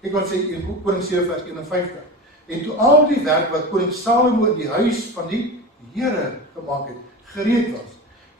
Kyk wat sê in Koning 7 vers 51. En toe al die werk wat koning Salomo in die huis van die Here gemaak het, gereed was,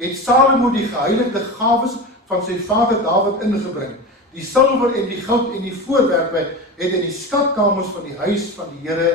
het Salomo die geheiligde gawes van sy vader Dawid ingebring. Die silwer en die goud en die voorwerpe het in die skatkamers van die huis van die Here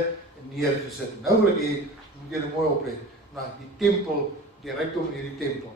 neergesit. Nou wil ek hê moet julle mooi oplet na die tempel, die rykdom in hierdie tempel.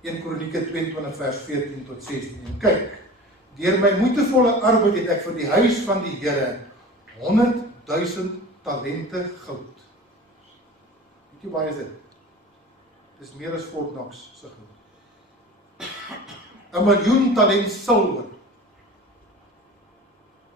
1 Kronieke 22 vers 14 tot 16. En kyk, Deur my moeitevolle arbeid het ek vir die huis van die Here 100 000 talente goud. Weet jy baie is dit? Dis meer as Fort Knox se goud. 'n Miljoen talent silwer.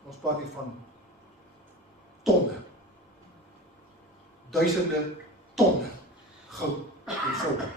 Ons praat hier van tonne. Duisende tonne goud en silwer.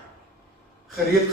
Gereed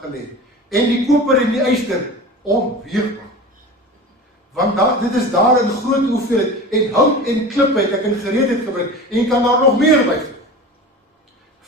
gelê. En die koper en die yster onweegbaar. Want daar dit is daar in groot hoeveelheid en hout en klip het ek in gereedheid gebring en kan daar nog meer byvoeg.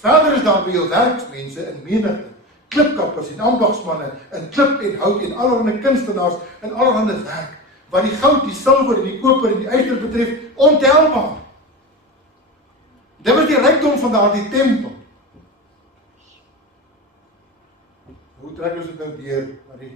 Verder is daar by jou werksmense in menigte, klipkappers en ambagsmanne in klip en hout en allerlei kunstenaars in allerlei werk wat die goud, die silwer en die koper en die yster betref, ontelbaar. Dit was die rykdom van daardie tempel. Hoe trek ons dit nou deur na die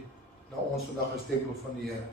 na ons vandag as tempel van die Here?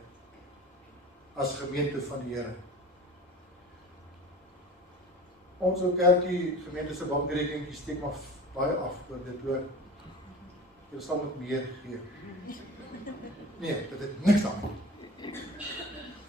as gemeente van die Here. Ons ou kerkie gemeente se bankrekening steek maar baie af oor dit hoor. Jy sal met meer gee. Nee, dit het niks aan.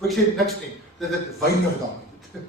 Ek sê niks nie. Dit het weinig daarmee.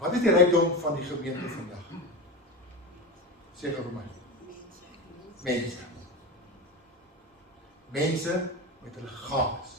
Wat is die rykdom van die gemeente vandag? Sê gou vir my. Mense. Mense met hulle gawes.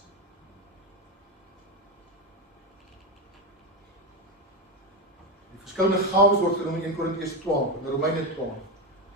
Die verskillende gawes word genoem in 1 Korintiërs 12 en Romeine 12.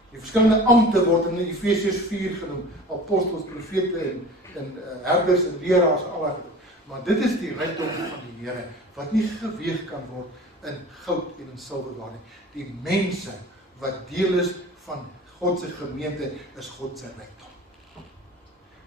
Die verskillende amptes word in Efesiërs 4 genoem, apostels, profete en en uh, herders en leraars al daai. Maar dit is die rykdom van die Here wat nie geweeg kan word in goud en in silwer daar nie. Die mense wat deel is van God se gemeente is God se rykdom.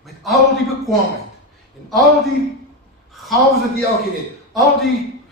Met al die bekwaamheid en al die gawes wat jy elkeen het, al die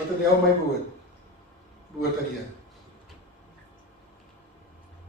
wat in jou my behoort behoort aan Here.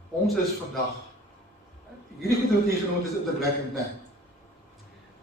Ons is vandag hierdie goed wat hier genoem is indrukwekkend, né?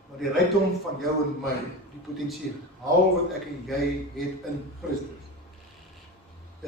Maar die rykdom van jou en my, die potensiaal al wat ek en jy het in Christus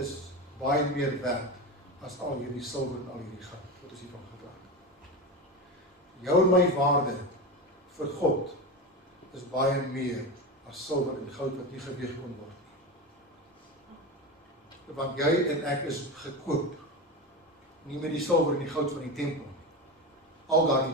is baie meer werd as al hierdie silwer en al hierdie goud wat ons hiervan het. Jou en my waarde vir God is baie meer as silwer en goud wat nie geweeg kon word want jy en ek is gekoop nie met die silwer en die goud van die tempel al daai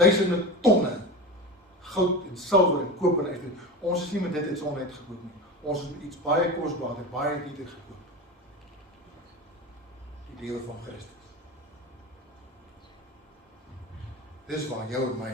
duisende tonne goud en silwer en koper uit ons is nie met dit iets onuit gekoop nie. Ons het iets baie kosbaar baie duurder gekoop. Die lewe van Christus dis waar jou en my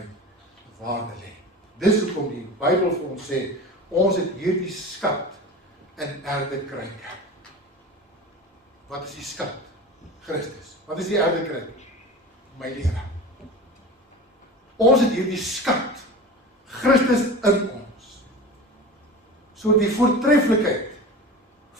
waarde lê dis hoekom die Bybel vir ons sê ons het hierdie skat in erde kryke Wat is die skat? Christus. Wat is die erde kry? My lewe. Ons het hierdie skat Christus in ons. So die voortreffelikheid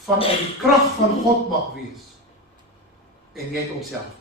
van uit die krag van God mag wees en nie uit onsself.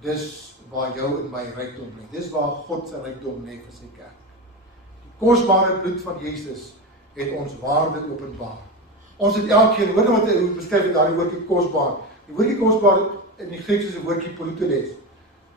Dis waar jou en my rykdom lê. Dis waar God se rykdom lê vir sy kerk. Die kosbare bloed van Jesus het ons waarde openbaar. Ons het elkeen, hoor wat hy beskryf het daardie woordjie kosbaar. Die woordjie kosbaar in die Grieks is 'n woordjie polyteles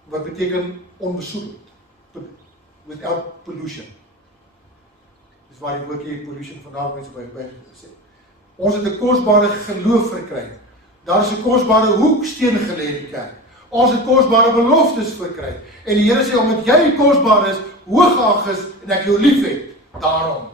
wat beteken onbesoedeld. Without pollution. Dis waar die woordjie pollution vandaan mense by by gesê. Ons het 'n kosbare geloof verkry. Daar is 'n kosbare hoeksteen gelê in die kerk. Ons het kosbare beloftes verkry. En die Here sê omdat jy kosbaar is, hoogag is en ek jou liefhet, daarom.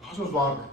Dit is ons waarde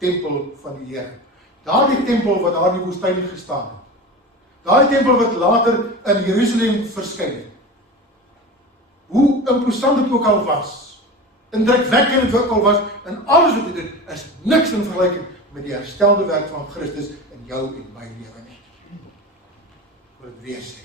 tempel van die Here. Daardie tempel wat daar in die woestyn gestaan het. Daardie tempel wat later in Jerusalem verskyn het. Hoe imposant dit ook al was, indrukwekkend dit ook al was, en alles wat dit doen, is niks in vergelyking met die herstelde werk van Christus in jou en my lewe Wat dit weer sê.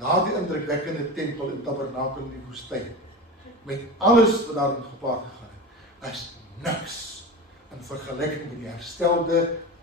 Daardie indrukwekkende tempel en tabernakel in die woestyn met alles wat daarin gepaard gegaan het, is niks in vergelyking met die herstelde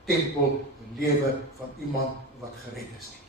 tempel lewe van iemand wat gered is nie.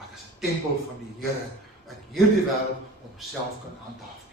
Wat is 'n tempel van die Here in hierdie wêreld om self kan handhaaf.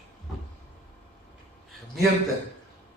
Gemeente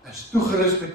is toegerus met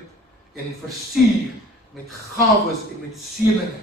en versier met gawes en met seëninge.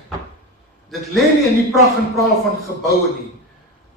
Dit lê nie in die pragt en praal van geboue nie,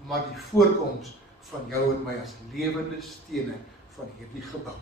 maar die voorkoms van jou en my as lewende stene van hierdie gebou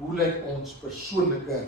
hoe lyk ons persoonlike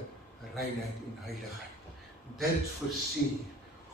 reinheid en heiligheid? Dit versier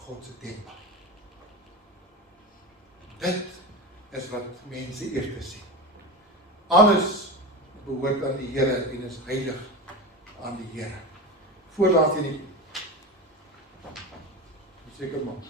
God se tempel. Dit is wat mense eers sien. Alles behoort aan die Here en is heilig aan die Here. Voorlaaste nie. Seker maar.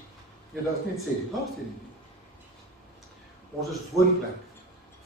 Ja, dit is net sê, laaste nie. Ons is woonplek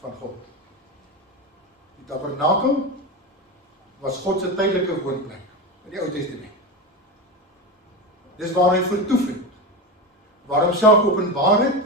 van God. Die tabernakel was God se tydelike woonplek in die Ou Testament. Dis waar hy vertoef het. Waar homself openbaar het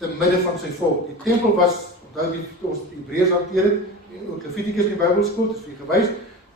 te midde van sy volk. Die tempel was onthou wie ons Hebreërs hanteer het, in Levitikus in die Bybelskool, dit is vir gewys,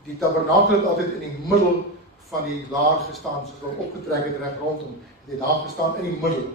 die tabernakel het altyd in die middel van die laar gestaan, soos hom opgetrek het reg rondom. Dit het daar gestaan in die middel,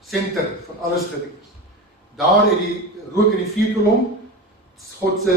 senter van alles gewees. Daar het die rook in die vuurkolom God se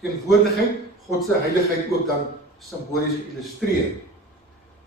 teenwoordigheid God se heiligheid ook dan simbolies geillustreer.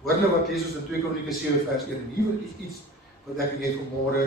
Hoor nou wat lees ons in 2 Kronieke 7 vers 1. Hier word iets wat ek en jy vanmôre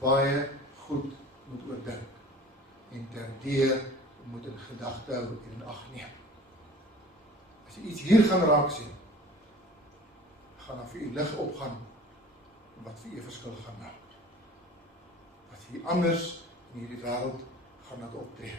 baie goed moet oordink en terdee moet in gedagte hou en in ag neem. As jy iets hier gaan raak sien, gaan daar vir u lig opgaan wat vir u verskil gaan maak. Wat vir anders in hierdie wêreld gaan dit optree.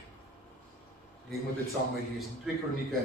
Jy moet dit saam met lees in 2 Kronieke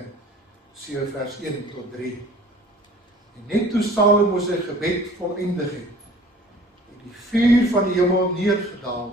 7 vers 1 tot 3. En net toe Salomo sy gebed volëindig het, het die vuur van die hemel neergedaal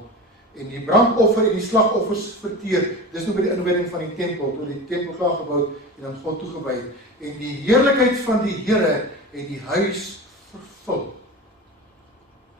en die brandoffer en die slagoffers verteer. Dis nou by die inwyding van die tempel, toe die tempel klaar gebou en aan God toegewy en die heerlikheid van die Here het die huis vervul.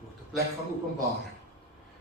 Tot 'n plek van openbaring.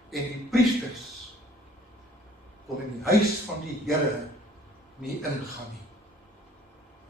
En die priesters kon in die huis van die Here nie ingaan nie.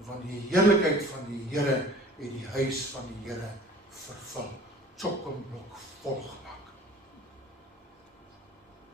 Want die heerlikheid van die Here het die huis van die Here vervul. Chokkomblok volgemaak.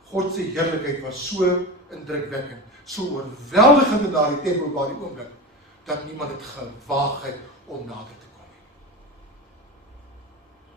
God se heerlikheid was so indrukwekkend, so oorweldigend in daardie tempel waar die oomblik dat niemand dit gewaag het om nader te kom nie.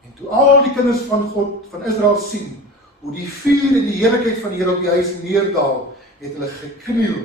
En toe al die kinders van God van Israel sien hoe die vuur en die heerlikheid van die Here op die huis neerdaal, het hulle gekniel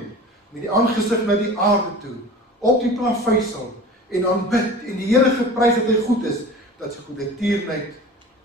met die aangesig na die aarde toe op die plaveisel en aanbid en die Here geprys dat hy goed is, dat sy goeie tierenheid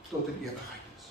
tot in ewigheid is.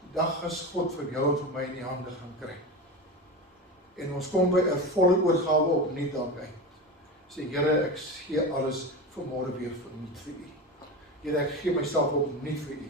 Die dag as God vir jou en vir my in die hande gaan kry. En ons kom by 'n volle oorgawe op nuut dan uit. Sê Here, ek gee alles vir môre weer vir nuut vir U. Here, ek gee myself op nuut vir U.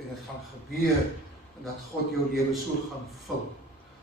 En dit gaan gebeur en dat God jou lewe so gaan vul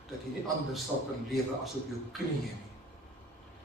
dat jy nie anders sal kan lewe as op jou knieë nie.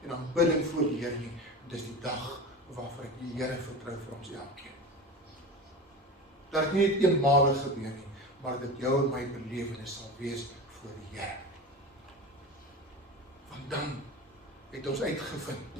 En aanbidding voor die Here nie. Dis die dag waarvoor ek die Here vertrou vir ons elkeen. Dat nie net eenmalig gebeur nie, maar dat jou en my belewenis sal wees voor die Here. Want dan het ons uitgevind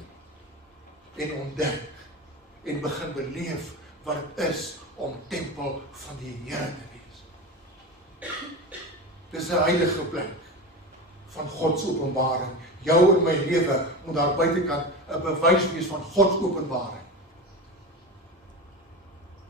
en ontdek en begin beleef wat dit is om tempel van die Here te wees. Dis 'n heilige plek van God se openbaring. Jou en my lewe moet daar buitekant 'n bewys wees van God se openbaring.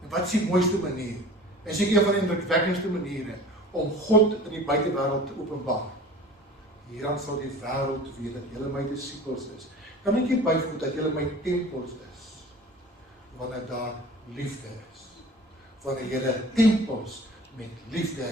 En wat is die mooiste manier? En seker een van die indrukwekkendste maniere om God in die buitewêreld te openbaar. Hieraan sal die wêreld weet dat julle my disippels is. Kan ek nie byvoeg dat julle my tempels is wanneer daar liefde is. Wanneer julle tempels met liefde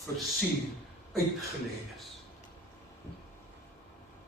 versier uitgelê is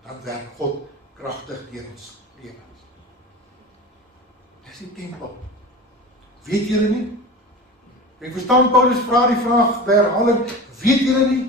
dan werk God kragtig deur ons lewens. Dis die tempel. Weet julle nie? Ek verstaan Paulus vra die vraag by herhaling, weet julle nie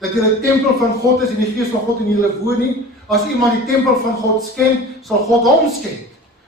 dat julle tempel van God is en die gees van God in julle woon nie? As iemand die tempel van God skenk, sal God hom skenk.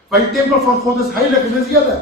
Want die tempel van God is heilig en dis julle.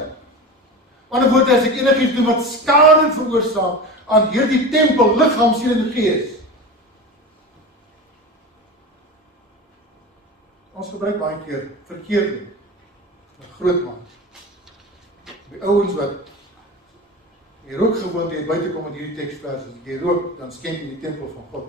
Ander woorde, as ek enigiets doen wat skade veroorsaak aan hierdie tempel, liggaam, siel en gees, Ons gebruik baie keer verkeerd. 'n Groot man. Die ouens wat jy rook gewoond het buite kom in hierdie teksvers, as jy rook, dan skenk jy die tempel van God.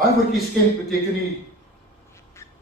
Daai woordjie skenk beteken nie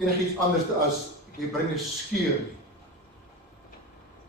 enigiets anders as jy bring 'n skeur nie.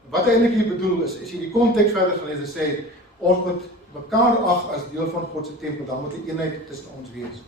Wat hy eintlik hier bedoel is, as jy die konteks verder gaan lees, sê ons moet mekaar ag as deel van God se tempel, dan moet 'n een eenheid tussen ons wees.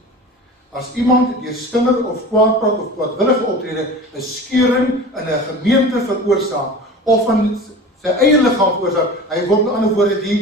As iemand deur skinder of kwaadpraat of kwaadwillige optrede 'n skeuring in 'n gemeente veroorsaak of in sy eie liggaam veroorsaak, hy word met ander woorde die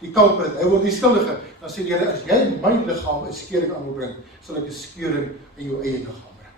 die culprit, hy word die skuldige. Dan sê die Here, as jy my liggaam 'n skeuring aan wil bring, sal ek 'n skeuring in jou eie liggaam bring.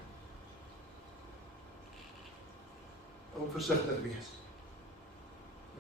Moet versigtig wees.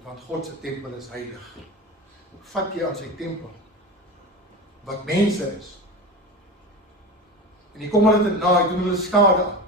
Want God se tempel is heilig. Vat jy aan sy tempel wat mense is en jy kom hulle te na, jy doen hulle skade aan,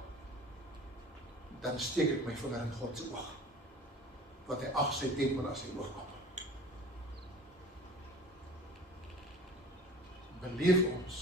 dan steek ek my vinger in God se oog. Wat hy ag sy tempel as sy oogkap. Beleef ons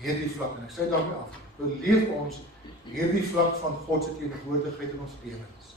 hierdie vlak en ek sê daarmee af. Beleef ons hierdie vlak van God se teenwoordigheid in ons lewens.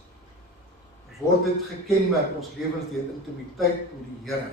Word dit gekenmerk ons lewens deur intimiteit met die Here.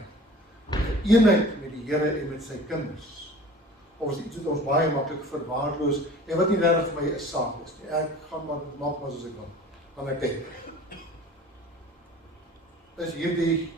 Eenheid met die Here en met sy kinders of is iets wat ons baie maklik verwaarloos en wat nie regtig vir my 'n saak is nie. Ek gaan maar maak maar soos ek wil. Want ek dink is hierdie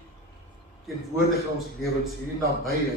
teenwoordig in ons lewens, hierdie nabyheid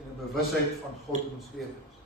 en 'n bewusheid van God in ons lewens.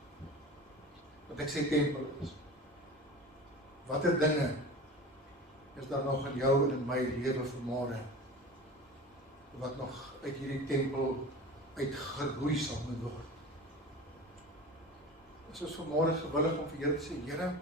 Wat ek sê tempel is. Watter dinge is daar nog in jou en in my lewe vanmôre wat nog uit hierdie tempel uitgeroei sal moet word? Is ons vanmôre gewillig om vir Here te sê, Here,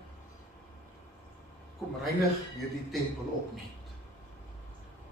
kom reinig hierdie tempel op net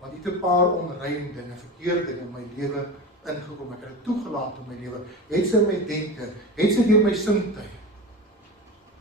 want dit 'n paar onrein dinge, verkeerde dinge in my lewe ingekom. Ek het dit toegelaat in my lewe. Het sy my denke, het sy deur my sintuie.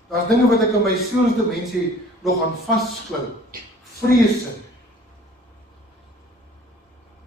Daar's dinge wat ek in my sielsdimensie nog aan vasklou. Vrese.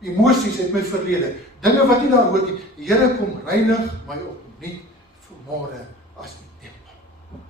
Emosies uit my verlede. Dinge wat nie daar hoort nie. Die Here kom reinig my op nuut vanmôre as die tempel.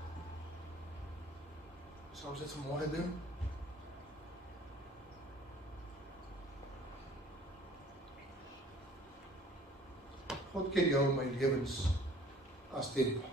Sou ons dit vanmôre doen? God ken jou en my lewens as tempel.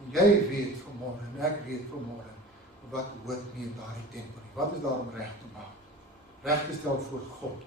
En jy weet vanmôre en ek weet vanmôre wat hoort nie in daardie tempel. Wat is daar om reg te maak? Reg te stel voor God.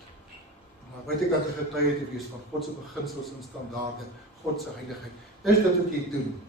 Maar weet ek dat 'n getuie te wees van God se beginsels en standaarde, God se heiligheid. Is dit wat jy doen?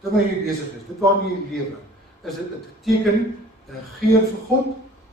Terwyl jy besig is, dit waarmee jy lewe, is dit 'n teken en 'n geur vir God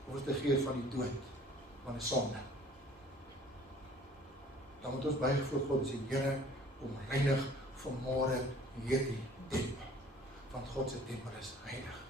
of is dit 'n geur van die dood, van 'n sonde? Dan moet ons buig voor God en sê Here, kom reinig vanmôre hierdie tempel. Want God se tempel is heilig.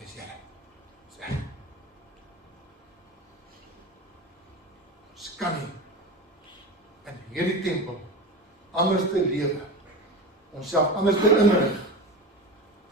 Dis Here. Sê. Skan nie in hierdie tempel anders te lewe. Onsself anders te inrig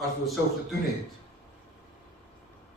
as wat sou gedoen het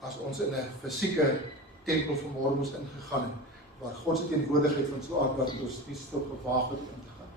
as ons in 'n fisieke tempel vanmôre moes ingegaan het waar God se teenwoordigheid van so aard was dat ons nie stil gewaag het om te gaan.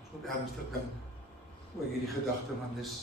Ons moet ernstig dink oor hierdie gedagte want dis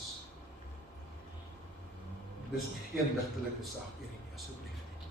dis geen ligtelike saak hierdie nie asseblief nie.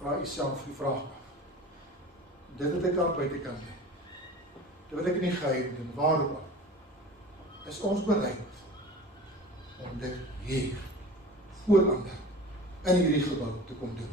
Vra jouself die vraag. Dit wat ek daar buite kan doen. Dit wat ek in die geheim doen, waarom is ons bereid om dit hier voorander in hierdie gebou te kom doen.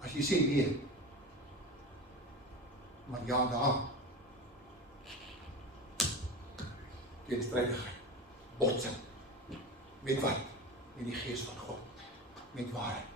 As jy sê nee. Maar ja daar. Dit strydigheid. Botsing. Met wat? Met die gees van God. Met waarheid.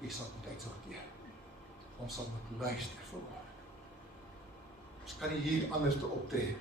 Jy sal moet uitsorteer. Ons sal moet luister vir hom. Ons kan nie hier anders te optree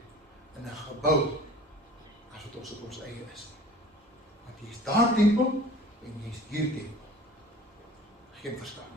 in 'n gebou as wat ons op ons eie is nie. Want jy is daar tempel en jy is hier tempel. Geen verskil.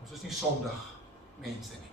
Ons is nie sondig mense nie.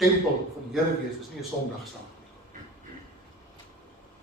Tempel van die Here wees is nie 'n sondig saak nie.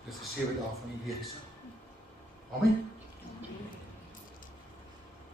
Dis 'n sewe dae van die week se. Amen.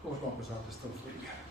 Kom ons maak besaad stil vir die Here.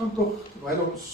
Gaan tog terwyl ons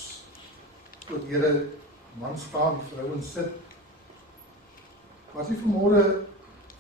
voor die Here man staan, vrouens sit. Maar as jy vanmôre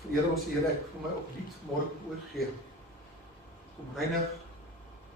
vir Here ons Here ek vir my opnuut môre oorgee. Kom reinig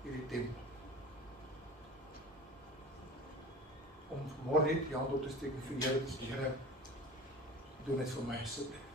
hierdie tempel. Om môre net jou hand op te steek vir Here, dis die Here doen dit vir my asseblief.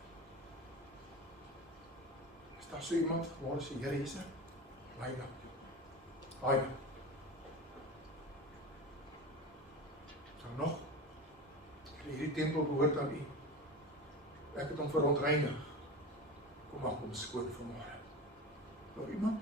Is daar so iemand môre sê Here? Reinig. Haai. dan nog hierdie tempel behoort aan U. Ek het hom verontreinig. Kom maak hom skoon vanmôre. Nog iemand?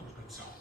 Ons bid saam.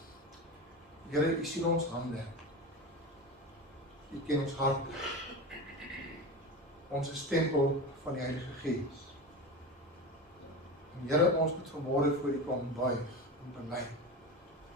Here, U sien ons hande. U ken ons hart. Ons is tempel van die Heilige Gees. En Here, ons moet vanmôre voor U kom buig en bely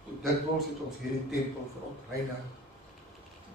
Hoe dikwels het ons hierdie tempel verontreinig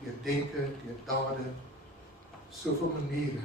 deur denke, deur dade, soveel maniere.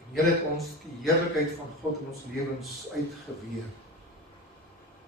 En Here het ons die heerlikheid van God in ons lewens uitgeweer.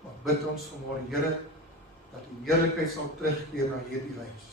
Maar bid ons vanmôre Here dat die heerlikheid sal terugkeer na hierdie huis.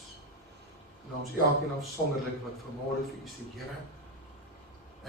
En ons elkeen afsonderlik wat vanmôre vir u sê, Here,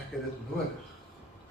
ek het dit nodig.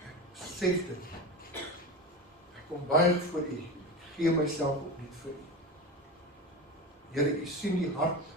Ek besef dit. Ek kom buig voor u. Ek gee myself opnuut vir u. Here, u sien die hart.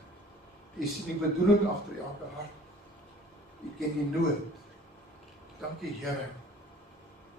U sien die bedoeling agter elke hart. U ken die nood. Dankie Here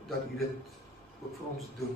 dat u dit ook vir ons doen.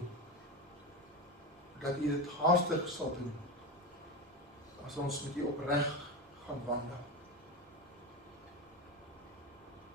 Dat u dit haastig sal doen. As ons met u opreg gaan wandel.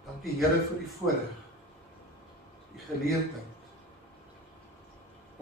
Dankie Here vir die voorreg. Die geleentheid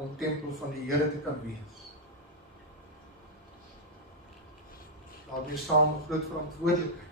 om tempel van die Here te kan wees. Daar is saam 'n groot verantwoordelikheid.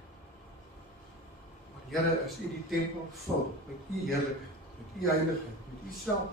Maar Here, as U die tempel vul met U heerlikheid, met U heiligheid, met U self,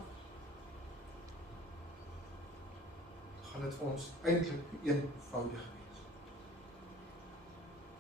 gaan dit vir ons eintlik eenvoudig wees.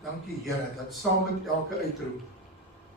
Dankie Here dat saam met elke uitroep,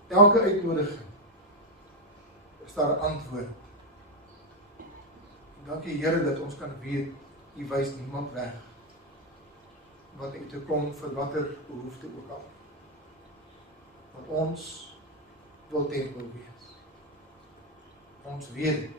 elke uitnodiging is daar 'n antwoord. Dankie Here dat ons kan weet U wys niemand weg wat U te kom vir watter behoefte ook al. Want ons wil tempel wees. Ons weet dit.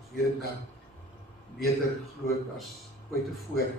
Ons weet dit nou beter glo ek as ooit tevore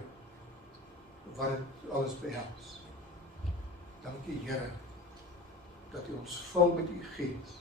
wat dit alles behels. Dankie Here dat U ons vul met U Gees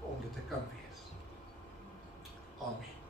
om dit te kan wees. Amen.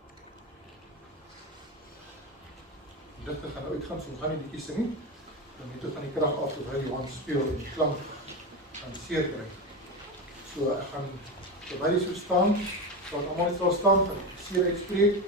Dit te gaan uitgaan, so gaan nie liedjies sing nie. Dan moet ons van die krag af terwyl Johan speel en die klank gaan seer kry. So ek gaan terwyl jy so staan, dan almal sal staan en seer uitspreek.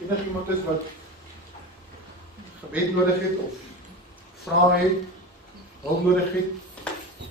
Enige iemand is wat gebed nodig het of vrae het, hulp nodig het,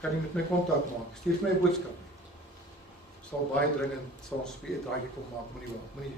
kan jy met my kontak maak. Stuur my 'n boodskap. Sal baie dringend sal ons weer daai kom maak, moenie moenie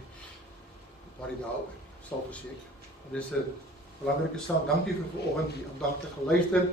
worry daaroor. Sal verseker. Dit is 'n belangrike saak. Dankie vir vanoggend die aandagtige luister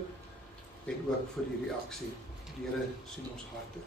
en ook vir die reaksie. Die Here sien ons harte.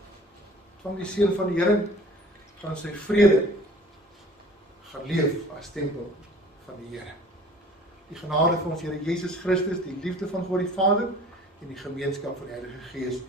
Van die seën van die Here gaan sy vrede gaan leef as tempel van die Here. Die genade van ons Here Jesus Christus, die liefde van God die Vader en die gemeenskap van die Heilige Gees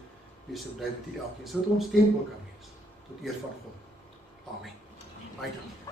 wees met u elkeen sodat ons tempel kan wees tot eer van God. Amen. Baie dankie.